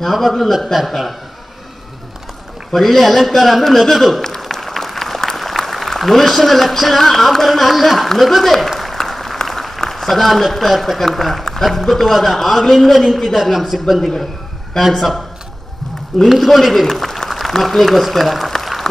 ಯಾವಾಗಲೂ ನಗ್ತಾ ಇರ್ತಾಳ. ಒಳ್ಳೆ ಅಲಂಕಾರ ಅಂದ್ರೆ ನಗದು. ಮನುಷ್ಯನ ಲಕ್ಷಣ ಆಭರಣ ಅಲ್ಲ, ನಗುದೇ. ಸದಾ ನಗ್ತಾ ಇರ್ತಕ್ಕಂಥ ಅದ್ಭುತವಾದ ಆಗ್ಲಿಂದ ನಿಂತಿದ್ದಾರೆ ನಮ್ಮ ಸಿಬ್ಬಂದಿಗಳು. ಹ್ಯಾಂಡ್ಸ್ ಅಪ್ ನಿಂತ್ಕೊಂಡಿದ್ದೀರಿ. ಮಕ್ಕಳಿಗೋಸ್ಕರ.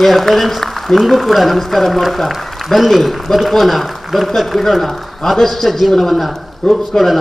ಏರ್ ಪೇರೆಂಟ್ಸ್ ನಿಮಗೂ ಕೂಡ ನಮಸ್ಕಾರ ಮಾಡ್ತಾ ಬನ್ನಿ. ಬದುಕೋಣ ಬದುಕಕ್ಕೆ ಬಿಡೋಣ ಆದರ್ಶ ಜೀವನವನ್ನ ರೂಪಿಸ್ಕೊಳ್ಳೋಣ.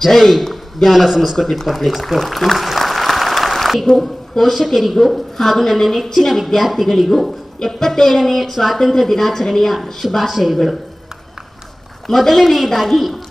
ಜೈ ಜ್ಞಾನ ಸಂಸ್ಕೃತಿ ಪಬ್ಲಿಕ್ ಸ್ಕೂಲ್. ಪೋಷಕರಿಗೂ ಹಾಗೂ ನನ್ನ ನೆಚ್ಚಿನ ವಿದ್ಯಾರ್ಥಿಗಳಿಗೂ ಎಪ್ಪತ್ತೇಳನೇ ಸ್ವಾತಂತ್ರ್ಯ ದಿನಾಚರಣೆಯ ಶುಭಾಶಯಗಳು. ಮೊದಲನೆಯದಾಗಿ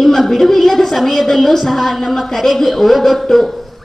ನಿಮ್ಮ ಬಿಡುವಿಲ್ಲದ ಸಮಯದಲ್ಲೂ ಸಹ ನಮ್ಮ ಕರೆಗೆ ಓಗೊಟ್ಟು,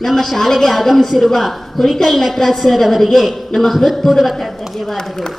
ನಮ್ಮ ಶಾಲೆಗೆ ಆಗಮಿಸಿರುವ ಹುರಿಕಲ್ ನಟರಾಜ್ ಸರ್ ಅವರಿಗೆ ನಮ್ಮ ಹೃತ್ಪೂರ್ವಕ ಧನ್ಯವಾದಗಳು.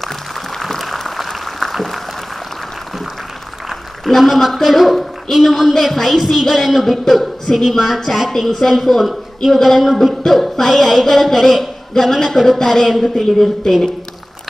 ನಮ್ಮ ಮಕ್ಕಳು ಇನ್ನು ಮುಂದೆ ಫೈವ್ ಸಿಗಳನ್ನು ಬಿಟ್ಟು, ಸಿನಿಮಾ ಚಾಟಿಂಗ್ ಸೆಲ್ ಫೋನ್ ಇವುಗಳನ್ನು ಬಿಟ್ಟು ಫೈ ಐಗಳ ಕಡೆ ಗಮನ ಕೊಡುತ್ತಾರೆ ಎಂದು ತಿಳಿದಿರುತ್ತೇನೆ.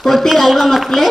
ಕೊಡ್ತೀರಲ್ವಾ ಮಕ್ಕಳೇ?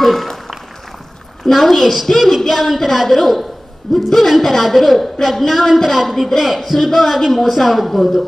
ಗುಡ್ ನಾವು ಎಷ್ಟೇ ವಿದ್ಯಾವಂತರಾದರೂ, ಬುದ್ಧಿವಂತರಾದರೂ, ಪ್ರಜ್ಞಾವಂತರಾಗದಿದ್ರೆ ಸುಲಭವಾಗಿ ಮೋಸ ಹೋಗ್ಬೋದು.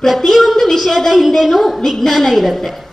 ಪ್ರತಿಯೊಂದು ವಿಷಯದ ಹಿಂದೆನೂ ವಿಜ್ಞಾನ ಇರುತ್ತೆ.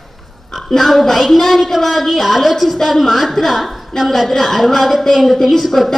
ನಾವು ವೈಜ್ಞಾನಿಕವಾಗಿ ಆಲೋಚಿಸಿದಾಗ ಮಾತ್ರ ನಮ್ಗೆ ಅದರ ಅರಿವಾಗುತ್ತೆ ಎಂದು ತಿಳಿಸಿಕೊಟ್ಟ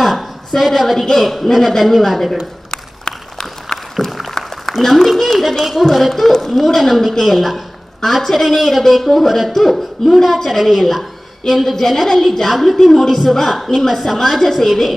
ಸರ್ ಅವರಿಗೆ ನನ್ನ ಧನ್ಯವಾದಗಳು. ನಂಬಿಕೆ ಇರಬೇಕು ಹೊರತು ಮೂಢನಂಬಿಕೆಯಲ್ಲ ಆಚರಣೆ ಇರಬೇಕು ಹೊರತು ಮೂಢಾಚರಣೆಯಲ್ಲ ಎಂದು ಜನರಲ್ಲಿ ಜಾಗೃತಿ ಮೂಡಿಸುವ ನಿಮ್ಮ ಸಮಾಜ ಸೇವೆ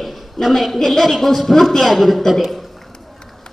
ನಮಗೆಲ್ಲರಿಗೂ ಸ್ಫೂರ್ತಿಯಾಗಿರುತ್ತದೆ.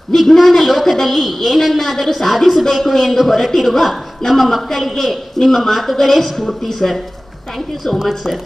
ವಿಜ್ಞಾನ ಲೋಕದಲ್ಲಿ ಏನನ್ನಾದರೂ ಸಾಧಿಸಬೇಕು ಎಂದು ಹೊರಟಿರುವ ನಮ್ಮ ಮಕ್ಕಳಿಗೆ ನಿಮ್ಮ ಮಾತುಗಳೇ ಸ್ಫೂರ್ತಿ sir thank you so much sir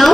now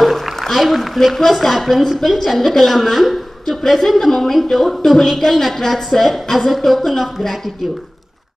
I would request our principal Chandrakala ma'am to present the memento to Hulikal Nataraj sir as a token of gratitude